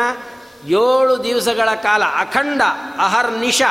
ಏಳು ದಿವಸಗಳ ಕಾಲ, ಅಖಂಡ, ಅಹರ್ನಿಶ,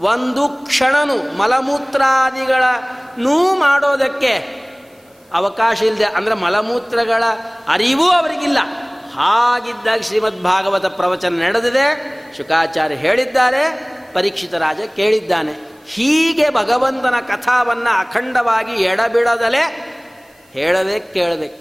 ಒಂದು ಕ್ಷಣನು ಮಲಮೂತ್ರಾದಿಗಳನ್ನೂ ಮಾಡೋದಕ್ಕೆ ಅವಕಾಶ ಇಲ್ಲದೆ ಅಂದರೆ ಮಲಮೂತ್ರಗಳ ಅರಿವೂ ಅವರಿಗಿಲ್ಲ. ಹಾಗಿದ್ದಾಗ ಶ್ರೀಮದ್ ಭಾಗವತ ಪ್ರವಚನ ನಡೆದಿದೆ. ಶುಕಾಚಾರ್ಯ ಹೇಳಿದ್ದಾರೆ. ಪರೀಕ್ಷಿತ ರಾಜ ಕೇಳಿದ್ದಾನೆ, ಹೀಗೆ ಭಗವಂತನ ಕಥಾವನ್ನು ಅಖಂಡವಾಗಿ ಎಡಬಿಡದಲೇ ಹೇಳಬೇಕು ಕೇಳಬೇಕು.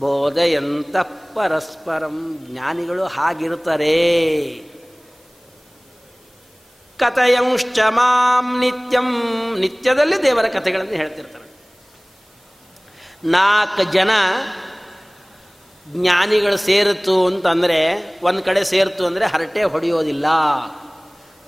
ಬೋಧೆಯಂತ ಪರಸ್ಪರಂ ಜ್ಞಾನಿಗಳು ಹಾಗಿರುತ್ತಾರೆ. ಕಥೆಯಂಶ್ಚ ಮಾಂ ನಿತ್ಯಂ, ನಿತ್ಯದಲ್ಲಿ ದೇವರ ಕಥೆಗಳನ್ನು ಹೇಳ್ತಿರ್ತಾರೆ. ನಾಲ್ಕು ಜನ ಜ್ಞಾನಿಗಳು ಸೇರಿತು ಅಂತಂದರೆ, ಒಂದು ಕಡೆ ಸೇರಿತು ಅಂದರೆ ಹರಟೆ ಹೊಡೆಯೋದಿಲ್ಲ.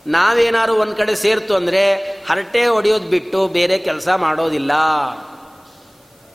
ನಾವೇನಾದ್ರು ಒಂದು ಕಡೆ ಸೇರ್ತು ಅಂದರೆ ಹರಟೆ ಹೊಡೆಯೋದು ಬಿಟ್ಟು ಬೇರೆ ಕೆಲಸ ಮಾಡೋದಿಲ್ಲ.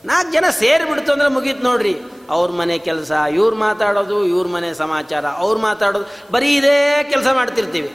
ನಾಲ್ಕು ಜನ ಸೇರಿಬಿಡ್ತು ಅಂದರೆ ಮುಗೀತು ನೋಡ್ರಿ. ಅವ್ರ ಮನೆ ಕೆಲಸ, ಇವ್ರು ಮಾತಾಡೋದು, ಇವ್ರ ಮನೆ ಸಮಾಚಾರ, ಅವ್ರು ಮಾತಾಡೋದು, ಬರೀ ಇದೇ ಕೆಲಸ ಮಾಡ್ತಿರ್ತೀವಿ.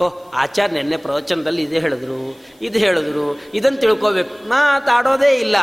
ಓಹ್ ಆಚಾರ ನೆನ್ನೆ ಪ್ರವಚನದಲ್ಲಿ ಇದೇ ಹೇಳಿದ್ರು, ಇದು ಹೇಳಿದ್ರು ಇದನ್ನು ತಿಳ್ಕೋಬೇಕು. ಮಾತಾಡೋದೇ ಇಲ್ಲ.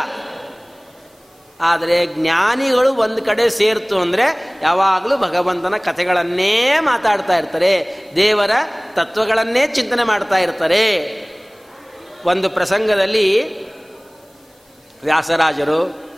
ಆದರೆ ಜ್ಞಾನಿಗಳು ಒಂದು ಕಡೆ ಸೇರ್ತು ಅಂದರೆ ಯಾವಾಗಲೂ ಭಗವಂತನ ಕಥೆಗಳನ್ನೇ ಮಾತಾಡ್ತಾ ಇರ್ತಾರೆ, ದೇವರ ತತ್ವಗಳನ್ನೇ ಚಿಂತನೆ ಮಾಡ್ತಾ ಇರ್ತಾರೆ. ಒಂದು ಪ್ರಸಂಗದಲ್ಲಿ ವ್ಯಾಸರಾಜರು,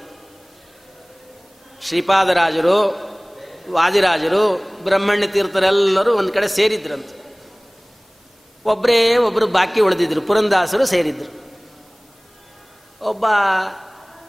ಶ್ರೀಪಾದರಾಜರು, ವಾದಿರಾಜರು, ಬ್ರಹ್ಮಣ್ಯ ತೀರ್ಥರೆಲ್ಲರೂ ಒಂದು ಕಡೆ ಸೇರಿದ್ರಂತೆ. ಒಬ್ಬರೇ ಒಬ್ಬರು ಬಾಕಿ ಉಳಿದಿದ್ರು, ಪುರಂದಾಸರು ಸೇರಿದ್ರು. ಒಬ್ಬ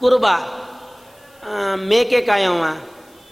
ಕುರುಬ ಮೇಕೆ ಕಾಯವ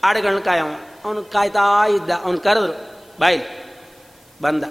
ಆಡುಗಳನ್ನ ಕಾಯವ ಅವನು ಕಾಯ್ತಾ ಇದ್ದ, ಅವನು ಕರೆದ್ರು ಬಾಯ್ಲಿ ಬಂದ.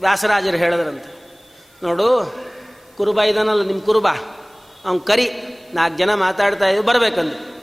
ವ್ಯಾಸರಾಜರು ಹೇಳಿದ್ರಂತೆ, ನೋಡು, ಕುರುಬ ಇದಾನಲ್ಲ ನಿಮ್ಮ ಕುರುಬ. ಅವ್ನು ಕರಿ, ನಾಲ್ಕು ಜನ ಮಾತಾಡ್ತಾ ಇದ್ದು ಬರಬೇಕಂದ್ರು.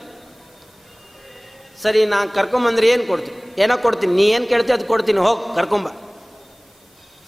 ಸರಿ, ನಾನು ಕರ್ಕೊಂಬಂದ್ರೆ ಏನು ಕೊಡ್ತೀನಿ? ಏನೋ ಕೊಡ್ತೀನಿ, ನೀ ಏನು ಕೇಳ್ತೀಯ ಅದು ಕೊಡ್ತೀನಿ, ಹೋಗಿ, ಕರ್ಕೊಂಬ.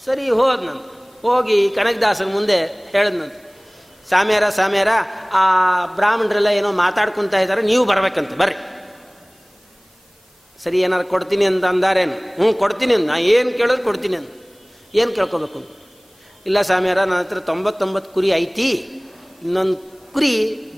ಸರಿ, ಹೋದ್ ನಾನು ಹೋಗಿ ಕನಕದಾಸನ ಮುಂದೆ ಹೇಳಿದ್ನಂತೆ. ಸಾಮ್ಯಾರ ಸಾಮ್ಯಾರ ಆ ಬ್ರಾಹ್ಮಣರೆಲ್ಲ ಏನೋ ಮಾತಾಡ್ಕೊತಾ ಇದ್ದಾರೆ, ನೀವು ಬರ್ಬೇಕಂತ, ಬರ್ರಿ. ಸರಿ, ಏನಾರು ಕೊಡ್ತೀನಿ ಅಂತ ಅಂದಾರೇನು? ಹ್ಞೂ, ಕೊಡ್ತೀನಿ ಅಂತ ನಾ ಏನು ಕೇಳೋದು ಕೊಡ್ತೀನಿ ಅಂತ ಏನು ಕೇಳ್ಕೊಬೇಕು ಇಲ್ಲ ಸಾಮ್ಯಾರ ನನ್ನ ಹತ್ರ ತೊಂಬತ್ತೊಂಬತ್ತು ಕುರಿ ಐತಿ, ಇನ್ನೊಂದು ಕುರಿ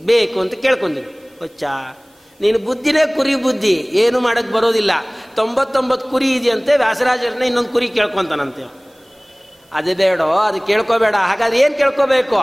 ಬೇಕು ಅಂತ ಕೇಳ್ಕೊಂತೀನಿ ಹೊಚ್ಚ, ನೀನು ಬುದ್ಧಿನೇ ಕುರಿ ಬುದ್ಧಿ, ಏನು ಮಾಡೋಕ್ಕೆ ಬರೋದಿಲ್ಲ. ತೊಂಬತ್ತೊಂಬತ್ತು ಕುರಿ ಇದೆಯಂತೆ, ವ್ಯಾಸರಾಜರನ್ನ ಇನ್ನೊಂದು ಕುರಿ ಕೇಳ್ಕೊತಾನಂತೆ. ಅದು ಬೇಡೋ, ಅದು ಕೇಳ್ಕೋಬೇಡ. ಹಾಗಾದ್ರೆ ಏನು ಕೇಳ್ಕೋಬೇಕು?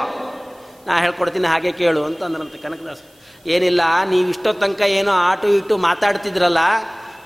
ನಾ ಹೇಳ್ಕೊಡ್ತೀನಿ ಹಾಗೆ ಕೇಳು ಅಂತ ಅಂದ್ರಂತೆ ಕನಕದಾಸ. ಏನಿಲ್ಲ, ನೀವು ಇಷ್ಟೋ ತನಕ ಏನೋ ಆಟು ಇಟ್ಟು ಮಾತಾಡ್ತಿದ್ರಲ್ಲ,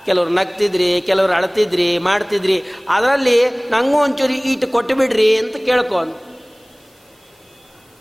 ಕೆಲವ್ರು ನಗ್ತಿದ್ರಿ, ಕೆಲವ್ರು ಅಳ್ತಿದ್ರಿ, ಮಾಡ್ತಿದ್ರಿ, ಅದರಲ್ಲಿ ನಂಗೂ ಒಂಚೂರು ಈಟು ಕೊಟ್ಟು ಬಿಡ್ರಿ ಅಂತ ಕೇಳ್ಕೊ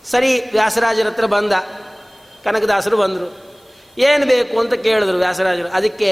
ಸರಿ, ವ್ಯಾಸರಾಜರ ಹತ್ರ ಬಂದ. ಕನಕದಾಸರು ಬಂದರು. ಏನು ಬೇಕು ಅಂತ ಕೇಳಿದ್ರು ವ್ಯಾಸರಾಜರು. ಅದಕ್ಕೆ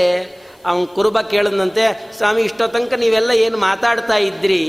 ಅವನು ಕುರುಬ ಕೇಳಿದಂತೆ ಸ್ವಾಮಿ ಇಷ್ಟೋ ತನಕ ನೀವೆಲ್ಲ ಏನು ಮಾತಾಡ್ತಾ ಇದ್ರಿ?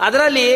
ಅದರಲ್ಲಿ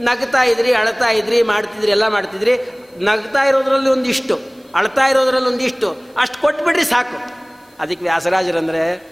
ನಗ್ತಾ ಇದ್ರಿ, ಅಳ್ತಾ ಇದ್ರಿ, ಮಾಡ್ತಿದ್ರಿ, ಎಲ್ಲ ಮಾಡ್ತಿದ್ರಿ. ನಗ್ತಾ ಇರೋದ್ರಲ್ಲಿ ಒಂದಿಷ್ಟು, ಅಳ್ತಾ ಇರೋದ್ರಲ್ಲಿ ಒಂದಿಷ್ಟು, ಅಷ್ಟು ಕೊಟ್ಬಿಡ್ರಿ ಸಾಕು. ಅದಕ್ಕೆ ವ್ಯಾಸರಾಜರಂದ್ರೆ,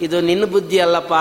ಇದು ನಿನ್ನ ಬುದ್ಧಿ ಅಲ್ಲಪ್ಪ,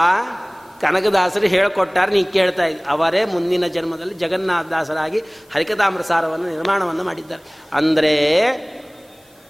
ಕನಕದಾಸರು ಹೇಳಿಕೊಟ್ಟಾರೆ ನೀ ಕೇಳ್ತಾ ಇದ್ದ. ಅವರೇ ಮುಂದಿನ ಜನ್ಮದಲ್ಲಿ ಜಗನ್ನಾಥದಾಸರಾಗಿ ಹರಿಕತಾಮ್ರ ಸಾರವನ್ನು ನಿರ್ಮಾಣವನ್ನು ಮಾಡಿದ್ದಾರೆ. ಅಂದರೆ,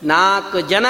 ನಾಲ್ಕು ಜನ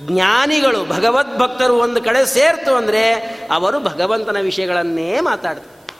ಜ್ಞಾನಿಗಳು, ಭಗವದ್ಭಕ್ತರು ಒಂದು ಕಡೆ ಸೇರ್ತು ಅಂದರೆ, ಅವರು ಭಗವಂತನ ವಿಷಯಗಳನ್ನೇ ಮಾತಾಡ್ತಾರೆ.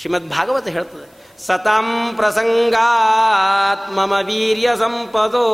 ಶ್ರೀಮದ್ ಭಾಗವತ ಹೇಳ್ತದೆ. ಸತಾಂ ಪ್ರಸಂಗಾತ್ ಮಮ ವೀರ್ಯ ಸಂಪದೋ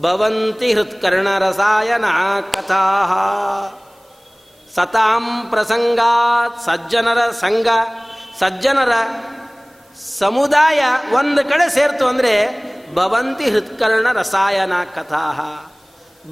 ಭವಂತಿ ಹೃತ್ಕರ್ಣ ರಸಾಯನ ಕಥಾ ಸತಾಂ ಪ್ರಸಂಗಾತ್ ಸಜ್ಜನರ ಸಂಘ, ಸಜ್ಜನರ ಸಮುದಾಯ ಒಂದು ಕಡೆ ಸೇರ್ತು ಅಂದರೆ ಭವಂತಿ ಹೃತ್ಕರ್ಣ ರಸಾಯನ ಕಥಾ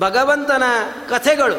ಭಗವಂತನ ಕಥೆಗಳು,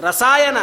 ರಸಾಯನ,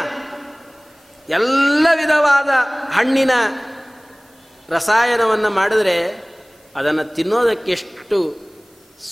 ಎಲ್ಲ ವಿಧವಾದ ಹಣ್ಣಿನ ರಸಾಯನವನ್ನು ಮಾಡಿದ್ರೆ ಅದನ್ನು ತಿನ್ನೋದಕ್ಕೆ ಎಷ್ಟು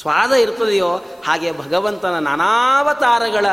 ಸ್ವಾದ ಇರ್ತದೆಯೋ ಹಾಗೆ ಭಗವಂತನ ನಾನಾವತಾರಗಳ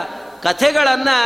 ಕಥೆಗಳನ್ನು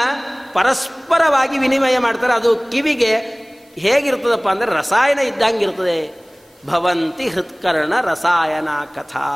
ಪರಸ್ಪರವಾಗಿ ವಿನಿಮಯ ಮಾಡ್ತಾರೆ. ಅದು ಕಿವಿಗೆ ಹೇಗಿರ್ತದಪ್ಪ ಅಂದರೆ ರಸಾಯನ ಇದ್ದಂಗಿರ್ತದೆ. ಭವಂತಿ ಹೃತ್ಕರ್ಣ ರಸಾಯನ ಕಥಾ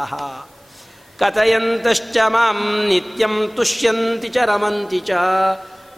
ಕಥೆಯಂತಶ್ಚ ಮಾಂ ನಿತ್ಯಂ ತುಷ್ಯಂತಿ ಚ ರಮಂತಿ ಚ.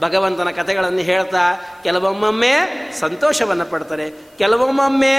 ಭಗವಂತನ ಕಥೆಗಳನ್ನು ಹೇಳ್ತಾ ಕೆಲವೊಮ್ಮೊಮ್ಮೆ ಸಂತೋಷವನ್ನು ಪಡ್ತಾರೆ, ಕೆಲವೊಮ್ಮೊಮ್ಮೆ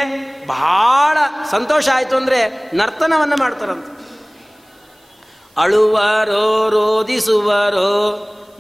ಬಹಳ ಸಂತೋಷ ಆಯಿತು ಅಂದರೆ ನರ್ತನವನ್ನು ಮಾಡ್ತಾರಂತ. ಅಳುವರೋ ರೋಧಿಸುವರೋ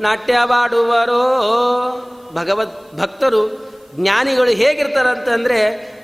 ನಾಟ್ಯವಾಡುವರೋ, ಭಗವದ್ ಭಕ್ತರು, ಜ್ಞಾನಿಗಳು ಹೇಗಿರ್ತಾರಂತಂದರೆ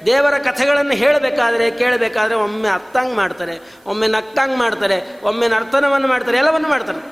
ದೇವರ ಕಥೆಗಳನ್ನು ಹೇಳಬೇಕಾದ್ರೆ, ಕೇಳಬೇಕಾದ್ರೆ ಒಮ್ಮೆ ಅತ್ತಂಗೆ ಮಾಡ್ತಾರೆ, ಒಮ್ಮೆ ನಕ್ಕಂಗೆ ಮಾಡ್ತಾರೆ, ಒಮ್ಮೆ ನರ್ತನವನ್ನು ಮಾಡ್ತಾರೆ, ಎಲ್ಲವನ್ನು ಮಾಡ್ತಾರೆ.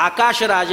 ಆಕಾಶ ರಾಜ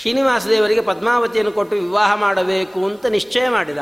ಶ್ರೀನಿವಾಸ ದೇವರಿಗೆ ಪದ್ಮಾವತಿಯನ್ನು ಕೊಟ್ಟು ವಿವಾಹ ಮಾಡಬೇಕು ಅಂತ ನಿಶ್ಚಯ ಮಾಡಿದ.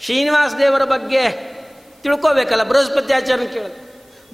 ಶ್ರೀನಿವಾಸ ದೇವರ ಬಗ್ಗೆ ತಿಳ್ಕೋಬೇಕಲ್ಲ ಕೇಳಿದ್ರು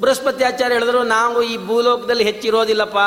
ಬೃಹಸ್ಪತಿ ಆಚಾರ್ಯ ಹೇಳಿದ್ರು, ನಾವು ಈ ಭೂಲೋಕದಲ್ಲಿ ಹೆಚ್ಚಿರೋದಿಲ್ಲಪ್ಪ.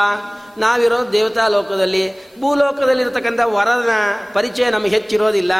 ನಾವಿರೋದು ದೇವತಾ ಲೋಕದಲ್ಲಿ ಭೂಲೋಕದಲ್ಲಿರ್ತಕ್ಕಂಥ ವರನ ಪರಿಚಯ ನಮಗೆ ಹೆಚ್ಚಿರೋದಿಲ್ಲ.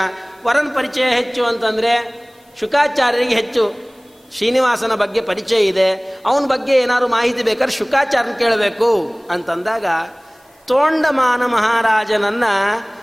ವರನ ಪರಿಚಯ ಹೆಚ್ಚು ಅಂತಂದರೆ ಶುಕಾಚಾರ್ಯರಿಗೆ ಹೆಚ್ಚು. ಶ್ರೀನಿವಾಸನ ಬಗ್ಗೆ ಪರಿಚಯ ಇದೆ. ಅವನ ಬಗ್ಗೆ ಏನಾದ್ರು ಮಾಹಿತಿ ಬೇಕಾದ್ರೆ ಶುಕಾಚಾರ್ಯನ ಕೇಳಬೇಕು ಅಂತಂದಾಗ, ತೋಂಡಮಾನ ಮಹಾರಾಜನನ್ನ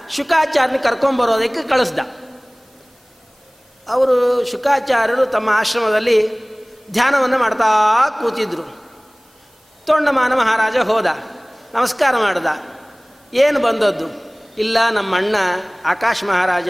ಶುಕಾಚಾರ್ಯನ ಕರ್ಕೊಂಬರೋದಕ್ಕೆ ಕಳಿಸ್ದ. ಅವರು ಶುಕಾಚಾರ್ಯರು ತಮ್ಮ ಆಶ್ರಮದಲ್ಲಿ ಧ್ಯಾನವನ್ನು ಮಾಡ್ತಾ ಕೂತಿದ್ರು. ತೋಂಡಮಾನ ಮಹಾರಾಜ ಹೋದ, ನಮಸ್ಕಾರ ಮಾಡ್ದ. ಏನು ಬಂದದ್ದು? ಇಲ್ಲ ನಮ್ಮ ಅಣ್ಣ ಆಕಾಶ್ ಮಹಾರಾಜ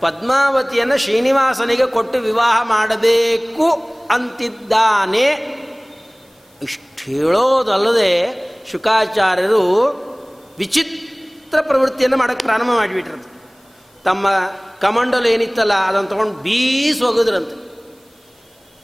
ಪದ್ಮಾವತಿಯನ್ನು ಶ್ರೀನಿವಾಸನಿಗೆ ಕೊಟ್ಟು ವಿವಾಹ ಮಾಡಬೇಕು ಅಂತಿದ್ದಾನೆ. ಇಷ್ಟು ಹೇಳೋದಲ್ಲದೆ ಶುಕಾಚಾರ್ಯರು ವಿಚಿತ್ರ ಪ್ರವೃತ್ತಿಯನ್ನು ಮಾಡೋಕ್ಕೆ ಪ್ರಾರಂಭ ಮಾಡಿಬಿಟ್ರಂತೆ. ತಮ್ಮ ಕಮಂಡಲು ಏನಿತ್ತಲ್ಲ, ಅದನ್ನು ತೊಗೊಂಡು ಬೀಸ್ ಒಗದ್ರಂತೆ.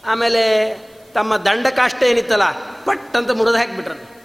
ಆಮೇಲೆ ತಮ್ಮ ದಂಡಕಾಷ್ಟ ಏನಿತ್ತಲ್ಲ ಪಟ್ ಅಂತ ಮುರಿದು ಹಾಕಿಬಿಟ್ರಂತೆ.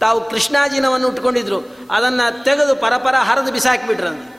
ತಾವು ಕೃಷ್ಣಾಜಿನವನ್ನು ಉಟ್ಕೊಂಡಿದ್ರು, ಅದನ್ನು ತೆಗೆದು ಪರಪರ ಹರಿದು ಬಿಸಾಕಿಬಿಟ್ರಂತೆ.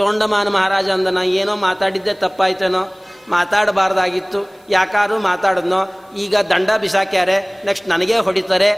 ತೋಂಡಮಾನ ಮಹಾರಾಜ ನಾ ಏನೋ ಮಾತಾಡಿದ್ದೆ ತಪ್ಪಾಯ್ತೇನೋ, ಮಾತಾಡಬಾರ್ದಾಗಿತ್ತು, ಯಾಕಾದ್ರೂ ಮಾತಾಡಿದ್ನೋ, ಈಗ ದಂಡ ಬಿಸಾಕ್ಯಾರೆ ನೆಕ್ಸ್ಟ್ ನನಗೇ ಹೊಡಿತಾರೆ.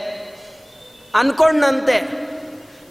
ಅನ್ಕೊಂಡಂತೆ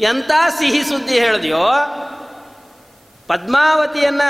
ಎಂಥ ಸಿಹಿ ಸುದ್ದಿ ಹೇಳಿದ್ಯೋ, ಪದ್ಮಾವತಿಯನ್ನ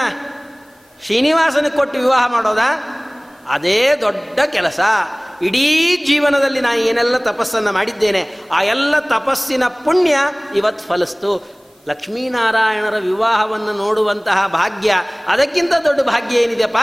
ಶ್ರೀನಿವಾಸನಿಗೆ ಕೊಟ್ಟು ವಿವಾಹ ಮಾಡೋದಾ? ಅದೇ ದೊಡ್ಡ ಕೆಲಸ. ಇಡೀ ಜೀವನದಲ್ಲಿ ನಾನು ಏನೆಲ್ಲ ತಪಸ್ಸನ್ನು ಮಾಡಿದ್ದೇನೆ, ಆ ಎಲ್ಲ ತಪಸ್ಸಿನ ಪುಣ್ಯ ಇವತ್ತು ಫಲಿಸ್ತು. ಲಕ್ಷ್ಮೀನಾರಾಯಣರ ವಿವಾಹವನ್ನು ನೋಡುವಂತಹ ಭಾಗ್ಯ, ಅದಕ್ಕಿಂತ ದೊಡ್ಡ ಭಾಗ್ಯ ಏನಿದೆಯಪ್ಪ?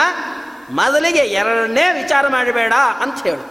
ಮೊದಲಿಗೆ ಎರಡನೇ ವಿಚಾರ ಮಾಡಬೇಡ ಅಂತ ಹೇಳು.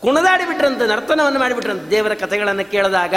ಕುಣದಾಡಿ ಬಿಟ್ರಂತೆ, ನರ್ತನವನ್ನು ಮಾಡಿಬಿಟ್ರಂತೆ ದೇವರ ಕಥೆಗಳನ್ನು ಕೇಳಿದಾಗ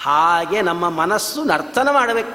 ಹಾಗೆ ನಮ್ಮ ಮನಸ್ಸು ನರ್ತನ ಮಾಡಬೇಕು,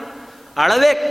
ಅಳಬೇಕು,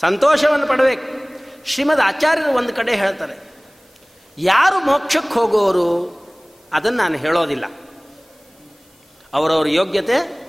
ಸಂತೋಷವನ್ನು ಪಡಬೇಕು. ಶ್ರೀಮದ್ ಆಚಾರ್ಯರು ಒಂದು ಕಡೆ ಹೇಳ್ತಾರೆ, ಯಾರು ಮೋಕ್ಷಕ್ಕೆ ಹೋಗೋರು ಅದನ್ನು ನಾನು ಹೇಳೋದಿಲ್ಲ. ಅವರವ್ರ ಯೋಗ್ಯತೆ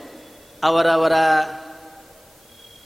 ಅವರವರ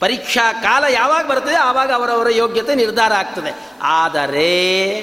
ಪರೀಕ್ಷಾ ಕಾಲ ಯಾವಾಗ ಬರ್ತದೆ ಆವಾಗ ಅವರವರ ಯೋಗ್ಯತೆ ನಿರ್ಧಾರ ಆಗ್ತದೆ. ಆದರೆ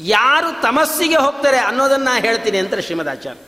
ಯಾರು ತಮಸ್ಸಿಗೆ ಹೋಗ್ತಾರೆ ಅನ್ನೋದನ್ನು ನಾನು ಹೇಳ್ತೀನಿ ಅಂತ ಶ್ರೀಮದಾಚಾರ್ಯ.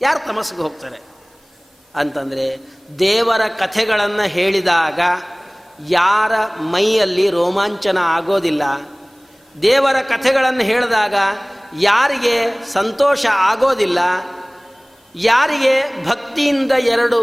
ಯಾರು ತಮಸ್ಸಿಗೆ ಹೋಗ್ತಾರೆ? ಅಂತಂದರೆ ದೇವರ ಕಥೆಗಳನ್ನು ಹೇಳಿದಾಗ ಯಾರ ಮೈಯಲ್ಲಿ ರೋಮಾಂಚನ ಆಗೋದಿಲ್ಲ. ದೇವರ ಕಥೆಗಳನ್ನು ಹೇಳಿದಾಗ ಯಾರಿಗೆ ಸಂತೋಷ ಆಗೋದಿಲ್ಲ. ಯಾರಿಗೆ ಭಕ್ತಿಯಿಂದ ಎರಡು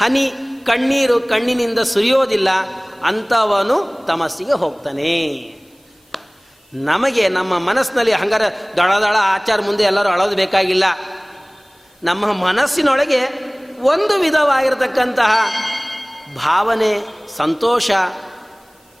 ಹನಿ ಕಣ್ಣೀರು ಕಣ್ಣಿನಿಂದ ಸುರಿಯೋದಿಲ್ಲ, ಅಂಥವನು ತಮಸ್ಸಿಗೆ ಹೋಗ್ತಾನೆ. ನಮಗೆ ನಮ್ಮ ಮನಸ್ಸಿನಲ್ಲಿ ಹಂಗಾರೆ ದಳ ಆಚಾರ ಮುಂದೆ ಎಲ್ಲರೂ ಅಳೋದು ಬೇಕಾಗಿಲ್ಲ. ನಮ್ಮ ಮನಸ್ಸಿನೊಳಗೆ ಒಂದು ವಿಧವಾಗಿರತಕ್ಕಂತಹ ಭಾವನೆ, ಸಂತೋಷ,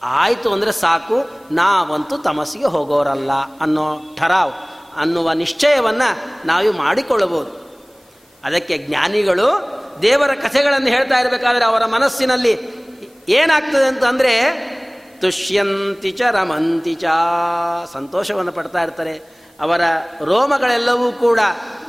ಆಯಿತು ಅಂದರೆ ಸಾಕು, ನಾವಂತೂ ತಮಸ್ಸಿಗೆ ಹೋಗೋರಲ್ಲ ಅನ್ನೋ ಠರಾವ್ ಅನ್ನುವ ನಿಶ್ಚಯವನ್ನು ನಾವು ಮಾಡಿಕೊಳ್ಳಬಹುದು. ಅದಕ್ಕೆ ಜ್ಞಾನಿಗಳು ದೇವರ ಕಥೆಗಳನ್ನು ಹೇಳ್ತಾ ಇರಬೇಕಾದ್ರೆ ಅವರ ಮನಸ್ಸಿನಲ್ಲಿ ಏನಾಗ್ತದೆ ಅಂತಂದರೆ ತುಷ್ಯಂತಿ ಚ ರಮಂತಿ ಚ ಸಂತೋಷವನ್ನು ಪಡ್ತಾ ಇರ್ತಾರೆ. ಅವರ ರೋಮಗಳೆಲ್ಲವೂ ಕೂಡ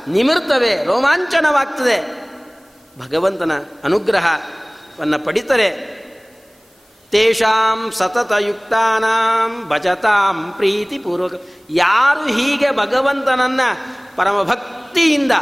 ನಿಮಿರ್ತವೆ ರೋಮಾಂಚನವಾಗ್ತದೆ. ಭಗವಂತನ ಅನುಗ್ರಹವನ್ನು ಪಡಿತರೆ. ತೇಷಾಂ ಸತತಯುಕ್ತಾನಾಂ ಭಜತಾಂ ಪ್ರೀತಿಪೂರ್ವಕ. ಯಾರು ಹೀಗೆ ಭಗವಂತನನ್ನು ಪರಮಭಕ್ತಿಯಿಂದ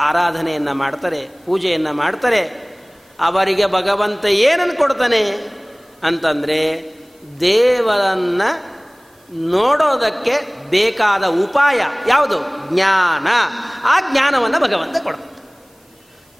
ಆರಾಧನೆಯನ್ನು ಮಾಡ್ತಾರೆ, ಪೂಜೆಯನ್ನು ಮಾಡ್ತಾರೆ, ಅವರಿಗೆ ಭಗವಂತ ಏನನ್ನು ಕೊಡ್ತಾನೆ ಅಂತಂದರೆ ದೇವರನ್ನು ನೋಡೋದಕ್ಕೆ ಬೇಕಾದ ಉಪಾಯ ಯಾವುದು? ಜ್ಞಾನ. ಆ ಜ್ಞಾನವನ್ನು ಭಗವಂತ ಕೊಡ್ತಾನೆ.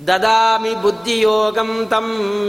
ದದಾಮಿ ಬುದ್ಧಿಯೋಗಂ ತಂ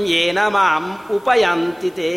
ಏನ ಮಾಂ ಉಪಯಂತಿತೆ.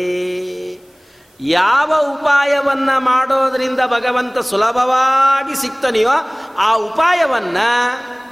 ಯಾವ ಉಪಾಯವನ್ನು ಮಾಡೋದರಿಂದ ಭಗವಂತ ಸುಲಭವಾಗಿ ಸಿಗ್ತಾನೆಯೋ ಆ ಉಪಾಯವನ್ನು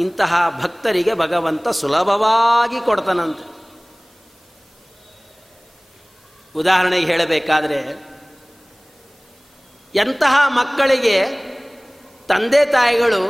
ಇಂತಹ ಭಕ್ತರಿಗೆ ಭಗವಂತ ಸುಲಭವಾಗಿ ಕೊಡ್ತಾನಂತೆ. ಉದಾಹರಣೆಗೆ ಹೇಳಬೇಕಾದ್ರೆ, ಎಂತಹ ಮಕ್ಕಳಿಗೆ ತಂದೆ ತಾಯಿಗಳು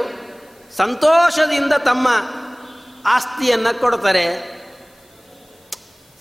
ಸಂತೋಷದಿಂದ ತಮ್ಮ ಆಸ್ತಿಯನ್ನು ಕೊಡ್ತಾರೆ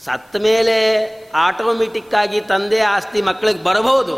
ಸತ್ತ ಮೇಲೆ ಆಟೋಮೆಟಿಕ್ಕಾಗಿ ತಂದೆ ಆಸ್ತಿ ಮಕ್ಕಳಿಗೆ ಬರಬಹುದು,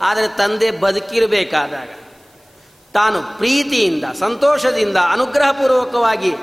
ಆದರೆ ತಂದೆ ಬದುಕಿರಬೇಕಾದಾಗ. ತಾನು ಪ್ರೀತಿಯಿಂದ, ಸಂತೋಷದಿಂದ, ಅನುಗ್ರಹಪೂರ್ವಕವಾಗಿ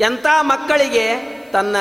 ಎಂಥ ಮಕ್ಕಳಿಗೆ ತನ್ನ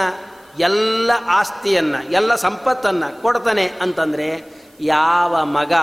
ಎಲ್ಲ ಆಸ್ತಿಯನ್ನು, ಎಲ್ಲ ಸಂಪತ್ತನ್ನು ಕೊಡ್ತಾನೆ ಅಂತಂದರೆ ಯಾವ ಮಗ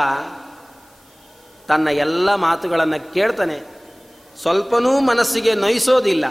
ತನ್ನ ಎಲ್ಲ ಮಾತುಗಳನ್ನು ಕೇಳ್ತಾನೆ. ಸ್ವಲ್ಪನೂ ಮನಸ್ಸಿಗೆ ನೋಯಿಸೋದಿಲ್ಲ.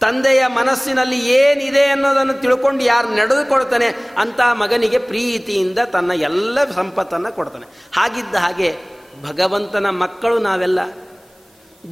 ತಂದೆಯ ಮನಸ್ಸಿನಲ್ಲಿ ಏನಿದೆ ಅನ್ನೋದನ್ನು ತಿಳ್ಕೊಂಡು ಯಾರು ನಡೆದುಕೊಳ್ತಾನೆ ಅಂತ ಮಗನಿಗೆ ಪ್ರೀತಿಯಿಂದ ತನ್ನ ಎಲ್ಲ ಸಂಪತ್ತನ್ನು ಕೊಡ್ತಾನೆ. ಹಾಗಿದ್ದ ಹಾಗೆ ಭಗವಂತನ ಮಕ್ಕಳು ನಾವೆಲ್ಲ.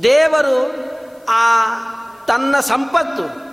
ದೇವರು ಆ ತನ್ನ ಸಂಪತ್ತು,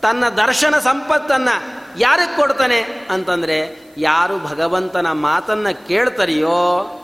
ತನ್ನ ದರ್ಶನ ಸಂಪತ್ತನ್ನು ಯಾರಿಗೆ ಕೊಡ್ತಾನೆ ಅಂತಂದರೆ ಯಾರು ಭಗವಂತನ ಮಾತನ್ನು ಕೇಳ್ತಾರೆಯೋ,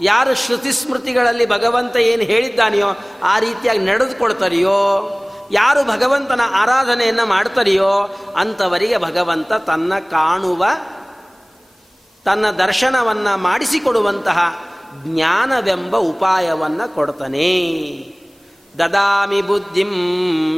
ಯಾರು ಶ್ರುತಿ ಸ್ಮೃತಿಗಳಲ್ಲಿ ಭಗವಂತ ಏನು ಹೇಳಿದ್ದಾನೆಯೋ, ಆ ರೀತಿಯಾಗಿ ನಡೆದುಕೊಳ್ತಾರೆಯೋ, ಯಾರು ಭಗವಂತನ ಆರಾಧನೆಯನ್ನು ಮಾಡ್ತಾರೆಯೋ, ಅಂಥವರಿಗೆ ಭಗವಂತ ತನ್ನ ಕಾಣುವ, ತನ್ನ ದರ್ಶನವನ್ನು ಮಾಡಿಸಿಕೊಡುವಂತಹ ಜ್ಞಾನವೆಂಬ ಉಪಾಯವನ್ನು ಕೊಡ್ತಾನೆ. ದದಾಮಿ ಬುದ್ಧಿಂ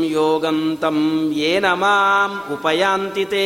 ಯೋಗಂತಂ ಏನ ಮಾಂ ಉಪಯಾಂತಿತೆ.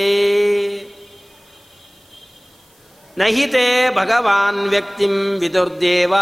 ನಹಿತೆ ಭಗವಾನ್ ವ್ಯಕ್ತಿಂ ವಿದುರ್ದೇವಾನದಾನವಾ.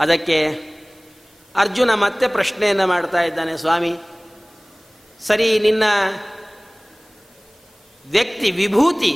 ಅದಕ್ಕೆ ಅರ್ಜುನ ಮತ್ತೆ ಪ್ರಶ್ನೆಯನ್ನು ಮಾಡ್ತಾ ಇದ್ದಾನೆ, ಸ್ವಾಮಿ. ಸರಿ, ನಿನ್ನ ವ್ಯಕ್ತಿ ವಿಭೂತಿ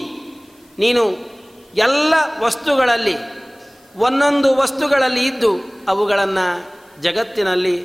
ನೀನು ಎಲ್ಲ ವಸ್ತುಗಳಲ್ಲಿ, ಒಂದೊಂದು ವಸ್ತುಗಳಲ್ಲಿ ಇದ್ದು ಅವುಗಳನ್ನು ಜಗತ್ತಿನಲ್ಲಿ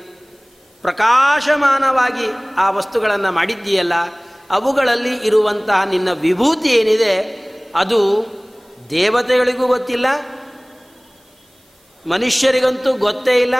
ಪ್ರಕಾಶಮಾನವಾಗಿ ಆ ವಸ್ತುಗಳನ್ನು ಮಾಡಿದ್ದೀಯಲ್ಲ, ಅವುಗಳಲ್ಲಿ ಇರುವಂತಹ ನಿನ್ನ ವಿಭೂತಿ ಏನಿದೆ, ಅದು ದೇವತೆಗಳಿಗೂ ಗೊತ್ತಿಲ್ಲ, ಮನುಷ್ಯರಿಗಂತೂ ಗೊತ್ತೇ ಇಲ್ಲ,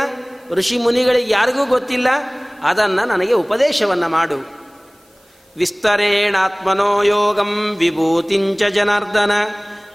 ಋಷಿ ಮುನಿಗಳಿಗೆ ಯಾರಿಗೂ ಗೊತ್ತಿಲ್ಲ, ಅದನ್ನು ನನಗೆ ಉಪದೇಶವನ್ನು ಮಾಡು. ವಿಸ್ತರೇಣಾತ್ಮನೋ ಯೋಗಂ ವಿಭೂತಿಂಚ ಜನಾರ್ದನ.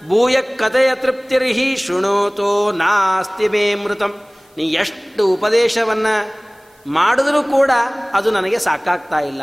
ಭೂಯ ಕಥೆಯ ತೃಪ್ತಿರ್ಹಿ ಶೃಣೋತೋ ನಾಸ್ತಿ ಮೇ ಮೃತಂ. ನೀ ಎಷ್ಟು ಉಪದೇಶವನ್ನು ಮಾಡಿದರೂ ಕೂಡ ಅದು ನನಗೆ ಸಾಕಾಗ್ತಾ ಇಲ್ಲ.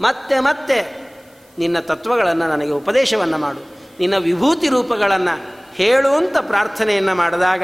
ಮತ್ತೆ ಮತ್ತೆ ನಿನ್ನ ತತ್ವಗಳನ್ನು ನನಗೆ ಉಪದೇಶವನ್ನು ಮಾಡು. ನಿನ್ನ ವಿಭೂತಿ ರೂಪಗಳನ್ನು ಹೇಳುವಂಥ ಪ್ರಾರ್ಥನೆಯನ್ನು ಮಾಡಿದಾಗ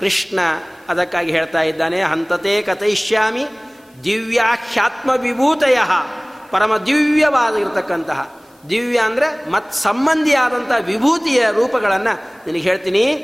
ಕೃಷ್ಣ ಅದಕ್ಕಾಗಿ ಹೇಳ್ತಾ ಇದ್ದಾನೆ, ಹಂತತೆ ಕಥಯಿಷ್ಯಾಮಿ ದಿವ್ಯಾಖ್ಯಾತ್ಮ ವಿಭೂತಯ ಪರಮ ದಿವ್ಯವಾಗಿರ್ತಕ್ಕಂತಹ ದಿವ್ಯ ಅಂದರೆ ಮತ್ ಸಂಬಂಧಿಯಾದಂಥ ವಿಭೂತಿಯ ರೂಪಗಳನ್ನು ನಿನಗೆ ಹೇಳ್ತೀನಿ.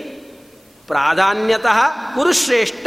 ಪ್ರಾಧಾನ್ಯತಃ ಕುರುಶ್ರೇಷ್ಠ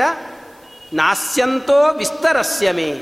ನಾಸ್ಯಂತೋ ವಿಸ್ತರಸ್ಯಮೇ.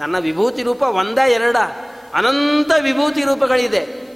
ನನ್ನ ವಿಭೂತಿ ರೂಪ ಒಂದ ಎರಡ. ಅನಂತ ವಿಭೂತಿ ರೂಪಗಳಿದೆ.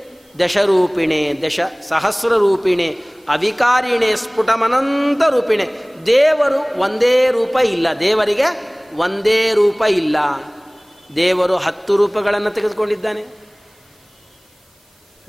ದಶರೂಪಿಣೆ, ದಶ ಸಹಸ್ರ ರೂಪಿಣೆ, ಅವಿಕಾರಿಣೆ, ಸ್ಫುಟಮನಂತ ರೂಪಿಣೆ. ದೇವರು ಒಂದೇ ರೂಪ ಇಲ್ಲ. ದೇವರಿಗೆ ಒಂದೇ ರೂಪ ಇಲ್ಲ. ದೇವರು ಹತ್ತು ರೂಪಗಳನ್ನು ತೆಗೆದುಕೊಂಡಿದ್ದಾನೆ.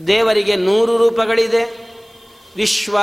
ದೇವರಿಗೆ ನೂರು ರೂಪಗಳಿದೆ. ವಿಶ್ವ,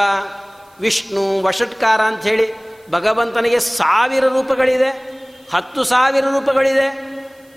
ವಿಷ್ಣು ವಷಟ್ಕಾರ ಅಂಥೇಳಿ ಭಗವಂತನಿಗೆ ಸಾವಿರ ರೂಪಗಳಿದೆ, ಹತ್ತು ಸಾವಿರ ರೂಪಗಳಿದೆ,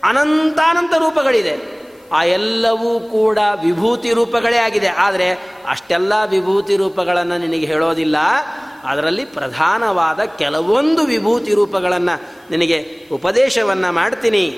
ಅನಂತಾನಂತ ರೂಪಗಳಿದೆ. ಆ ಎಲ್ಲವೂ ಕೂಡ ವಿಭೂತಿ ರೂಪಗಳೇ ಆಗಿದೆ. ಆದರೆ ಅಷ್ಟೆಲ್ಲ ವಿಭೂತಿ ರೂಪಗಳನ್ನು ನಿನಗೆ ಹೇಳೋದಿಲ್ಲ. ಅದರಲ್ಲಿ ಪ್ರಧಾನವಾದ ಕೆಲವೊಂದು ವಿಭೂತಿ ರೂಪಗಳನ್ನು ನಿನಗೆ ಉಪದೇಶವನ್ನು ಮಾಡ್ತೀನಿ.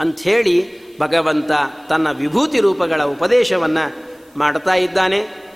ಅಂಥೇಳಿ ಭಗವಂತ ತನ್ನ ವಿಭೂತಿ ರೂಪಗಳ ಉಪದೇಶವನ್ನು ಮಾಡ್ತಾ ಇದ್ದಾನೆ.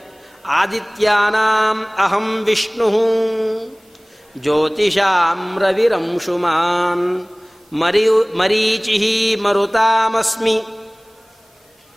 ಆದಿತ್ಯಾನಾಂ ಅಹಂ ವಿಷ್ಣು ಜ್ಯೋತಿಷಾಂ ರವಿರಂಶುಮಾನ್ ಮರಿ ಮರೀಚಿ ಮರುತಾಮಸ್ಮಿ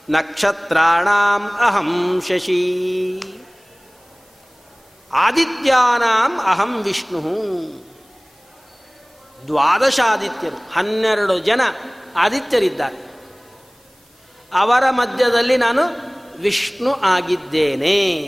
ನಕ್ಷತ್ರಾಣಾಂ ಅಹಂ ಶಶಿ. ಆದಿತ್ಯಾನಾಂ ಅಹಂ ವಿಷ್ಣು ದ್ವಾದಶಾದಿತ್ಯರು ಹನ್ನೆರಡು ಜನ ಆದಿತ್ಯರಿದ್ದಾರೆ. ಅವರ ಮಧ್ಯದಲ್ಲಿ ನಾನು ವಿಷ್ಣು ಆಗಿದ್ದೇನೆ.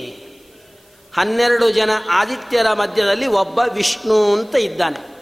ಹನ್ನೆರಡು ಜನ ಆದಿತ್ಯರ ಮಧ್ಯದಲ್ಲಿ ಒಬ್ಬ ವಿಷ್ಣು ಅಂತ ಇದ್ದಾನೆ.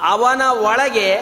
ಅವನ ಒಳಗೆ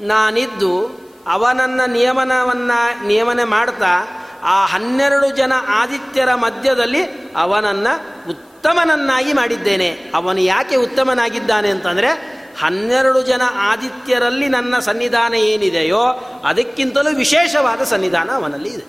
ನಾನಿದ್ದು ಅವನನ್ನು ನಿಯಮನವನ್ನು ನಿಯಮನೆ ಮಾಡ್ತಾ ಆ ಹನ್ನೆರಡು ಜನ ಆದಿತ್ಯರ ಮಧ್ಯದಲ್ಲಿ ಅವನನ್ನು ಉತ್ತಮನನ್ನಾಗಿ ಮಾಡಿದ್ದೇನೆ. ಅವನು ಯಾಕೆ ಉತ್ತಮನಾಗಿದ್ದಾನೆ ಅಂತಂದರೆ ಹನ್ನೆರಡು ಜನ ಆದಿತ್ಯರಲ್ಲಿ ನನ್ನ ಸನ್ನಿಧಾನ ಏನಿದೆಯೋ ಅದಕ್ಕಿಂತಲೂ ವಿಶೇಷವಾದ ಸನ್ನಿಧಾನ ಅವನಲ್ಲಿ ಇದೆ.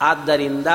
ಆದ್ದರಿಂದ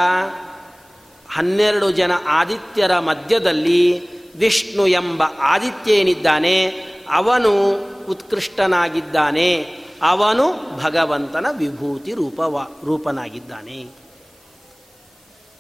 ಹನ್ನೆರಡು ಜನ ಆದಿತ್ಯರ ಮಧ್ಯದಲ್ಲಿ ವಿಷ್ಣು ಎಂಬ ಆದಿತ್ಯ ಏನಿದ್ದಾನೆ, ಅವನು ಉತ್ಕೃಷ್ಟನಾಗಿದ್ದಾನೆ, ಅವನು ಭಗವಂತನ ವಿಭೂತಿ ರೂಪವ, ರೂಪನಾಗಿದ್ದಾನೆ.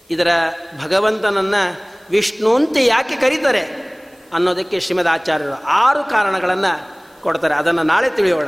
ಇದರ ಭಗವಂತನನ್ನು ವಿಷ್ಣು ಅಂತ ಯಾಕೆ ಕರೀತಾರೆ? ಅನ್ನೋದಕ್ಕೆ ಶ್ರೀಮದ್ ಆಚಾರ್ಯರು ಆರು ಕಾರಣಗಳನ್ನು ಕೊಡ್ತಾರೆ. ಅದನ್ನು ನಾಳೆ ತಿಳಿಯೋಣ.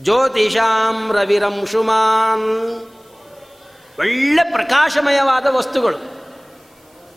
ಜ್ಯೋತಿಷಾಂ ರವಿರಂಶುಮಾನ್ ಒಳ್ಳೆ ಪ್ರಕಾಶಮಯವಾದ ವಸ್ತುಗಳು.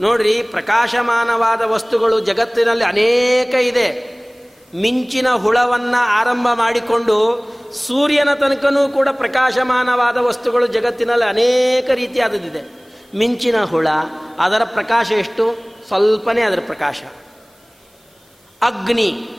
ನೋಡ್ರಿ, ಪ್ರಕಾಶಮಾನವಾದ ವಸ್ತುಗಳು ಜಗತ್ತಿನಲ್ಲಿ ಅನೇಕ ಇದೆ. ಮಿಂಚಿನ ಹುಳವನ್ನು ಆರಂಭ ಮಾಡಿಕೊಂಡು ಸೂರ್ಯನ ತನಕನೂ ಕೂಡ ಪ್ರಕಾಶಮಾನವಾದ ವಸ್ತುಗಳು ಜಗತ್ತಿನಲ್ಲಿ ಅನೇಕ ರೀತಿಯಾದದ್ದಿದೆ. ಮಿಂಚಿನ ಹುಳ, ಅದರ ಪ್ರಕಾಶ ಎಷ್ಟು? ಸ್ವಲ್ಪನೇ ಅದರ ಪ್ರಕಾಶ. ಅಗ್ನಿ.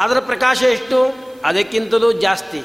ಅದರ ಪ್ರಕಾಶ ಎಷ್ಟು? ಅದಕ್ಕಿಂತಲೂ ಜಾಸ್ತಿ.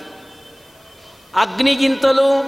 ಅಗ್ನಿಗಿಂತಲೂ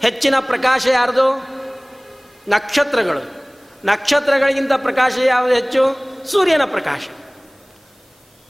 ಹೆಚ್ಚಿನ ಪ್ರಕಾಶ ಯಾರ್ದು? ನಕ್ಷತ್ರಗಳು. ನಕ್ಷತ್ರಗಳಿಗಿಂತ ಪ್ರಕಾಶ ಯಾವುದು ಹೆಚ್ಚು? ಸೂರ್ಯನ ಪ್ರಕಾಶ.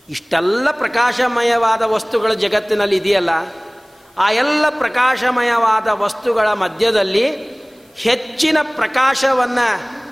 ಇಷ್ಟೆಲ್ಲ ಪ್ರಕಾಶಮಯವಾದ ವಸ್ತುಗಳು ಜಗತ್ತಿನಲ್ಲಿ ಇದೆಯಲ್ಲ, ಆ ಎಲ್ಲ ಪ್ರಕಾಶಮಯವಾದ ವಸ್ತುಗಳ ಮಧ್ಯದಲ್ಲಿ ಹೆಚ್ಚಿನ ಪ್ರಕಾಶವನ್ನು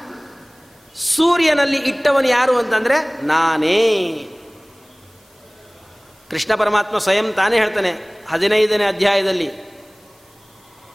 ಸೂರ್ಯನಲ್ಲಿ ಇಟ್ಟವನು ಯಾರು ಅಂತಂದರೆ ನಾನೇ. ಕೃಷ್ಣ ಪರಮಾತ್ಮ ಸ್ವಯಂ ತಾನೇ ಹೇಳ್ತಾನೆ ಹದಿನೈದನೇ ಅಧ್ಯಾಯದಲ್ಲಿ,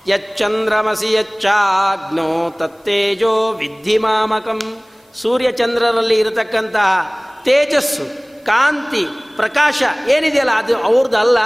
ಯಚ್ಚಂದ್ರಮಸಿ ಯಚ್ಚಾಗ್ನೋ ತತ್ತೇಜೋ ವಿದ್ಧಿಮಾಮಕಂ ಸೂರ್ಯಚಂದ್ರರಲ್ಲಿ ಇರತಕ್ಕಂತಹ ತೇಜಸ್ಸು, ಕಾಂತಿ, ಪ್ರಕಾಶ ಏನಿದೆಯಲ್ಲ ಅದು ಅವ್ರದ್ದಲ್ಲ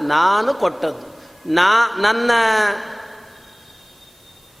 ನಾನು ಕೊಟ್ಟದ್ದು. ನಾ ನನ್ನ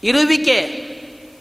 ಇರುವಿಕೆ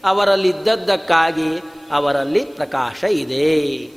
ಅವರಲ್ಲಿದ್ದದ್ದಕ್ಕಾಗಿ ಅವರಲ್ಲಿ ಪ್ರಕಾಶ ಇದೆ.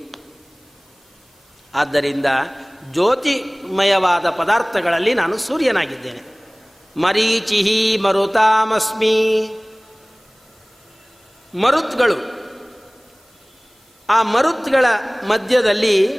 ಆದ್ದರಿಂದ ಜ್ಯೋತಿಮಯವಾದ ಪದಾರ್ಥಗಳಲ್ಲಿ ನಾನು ಸೂರ್ಯನಾಗಿದ್ದೇನೆ. ಮರೀಚಿಹಿ ಮರುತಾಮಸ್ಮಿ. ಮರುತ್ಗಳು. ಆ ಮರುತ್ಗಳ ಮಧ್ಯದಲ್ಲಿ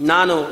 ನಾನು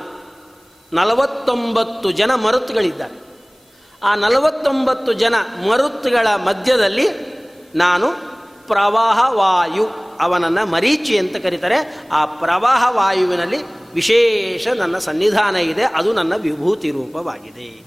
ನಲವತ್ತೊಂಬತ್ತು ಜನ ಮರುತ್ಗಳಿದ್ದಾರೆ. ಆ ನಲವತ್ತೊಂಬತ್ತು ಜನ ಮರುತ್ಗಳ ಮಧ್ಯದಲ್ಲಿ ನಾನು ಪ್ರವಾಹ ವಾಯು ಅವನನ್ನು ಮರೀಚಿ ಅಂತ ಕರೀತಾರೆ. ಆ ಪ್ರವಾಹ ವಾಯುವಿನಲ್ಲಿ ವಿಶೇಷ ನನ್ನ ಸನ್ನಿಧಾನ ಇದೆ. ಅದು ನನ್ನ ವಿಭೂತಿ ರೂಪವಾಗಿದೆ.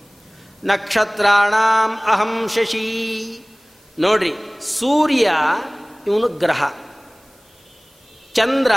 ನಕ್ಷತ್ರಾಣಾಂ ಅಹಂ ಶಶಿ. ನೋಡ್ರಿ, ಸೂರ್ಯ ಇವನು ಗ್ರಹ. ಚಂದ್ರ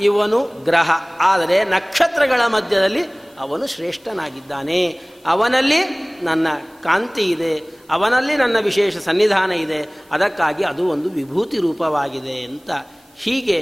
ಇವನು ಗ್ರಹ. ಆದರೆ ನಕ್ಷತ್ರಗಳ ಮಧ್ಯದಲ್ಲಿ ಅವನು ಶ್ರೇಷ್ಠನಾಗಿದ್ದಾನೆ. ಅವನಲ್ಲಿ ನನ್ನ ಕಾಂತಿ ಇದೆ. ಅವನಲ್ಲಿ ನನ್ನ ವಿಶೇಷ ಸನ್ನಿಧಾನ ಇದೆ, ಅದಕ್ಕಾಗಿ ಅದು ಒಂದು ವಿಭೂತಿ ರೂಪವಾಗಿದೆ ಅಂತ ಹೀಗೆ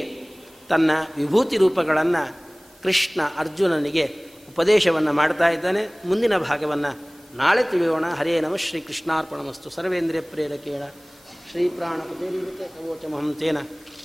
ತನ್ನ ವಿಭೂತಿ ರೂಪಗಳನ್ನು ಕೃಷ್ಣ ಅರ್ಜುನನಿಗೆ ಉಪದೇಶವನ್ನು ಮಾಡ್ತಾ ಇದ್ದಾನೆ. ಮುಂದಿನ ಭಾಗವನ್ನು ನಾಳೆ ತಿಳಿಯೋಣ. ಹರೇ ನಮಃ ಶ್ರೀ ಕೃಷ್ಣಾರ್ಪಣಮಸ್ತು. ಸರ್ವೇಂದ್ರಿಯ ಪ್ರೇರಕೇಣ ಶ್ರೀ ಪ್ರಾಣಪತಿ ಕವೋಚಮಹಂ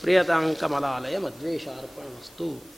ಪ್ರಿಯತಾಂಕಮಲಾಲಯ ಮದ್ವೇಷಾರ್ಪಣಮಸ್ತು.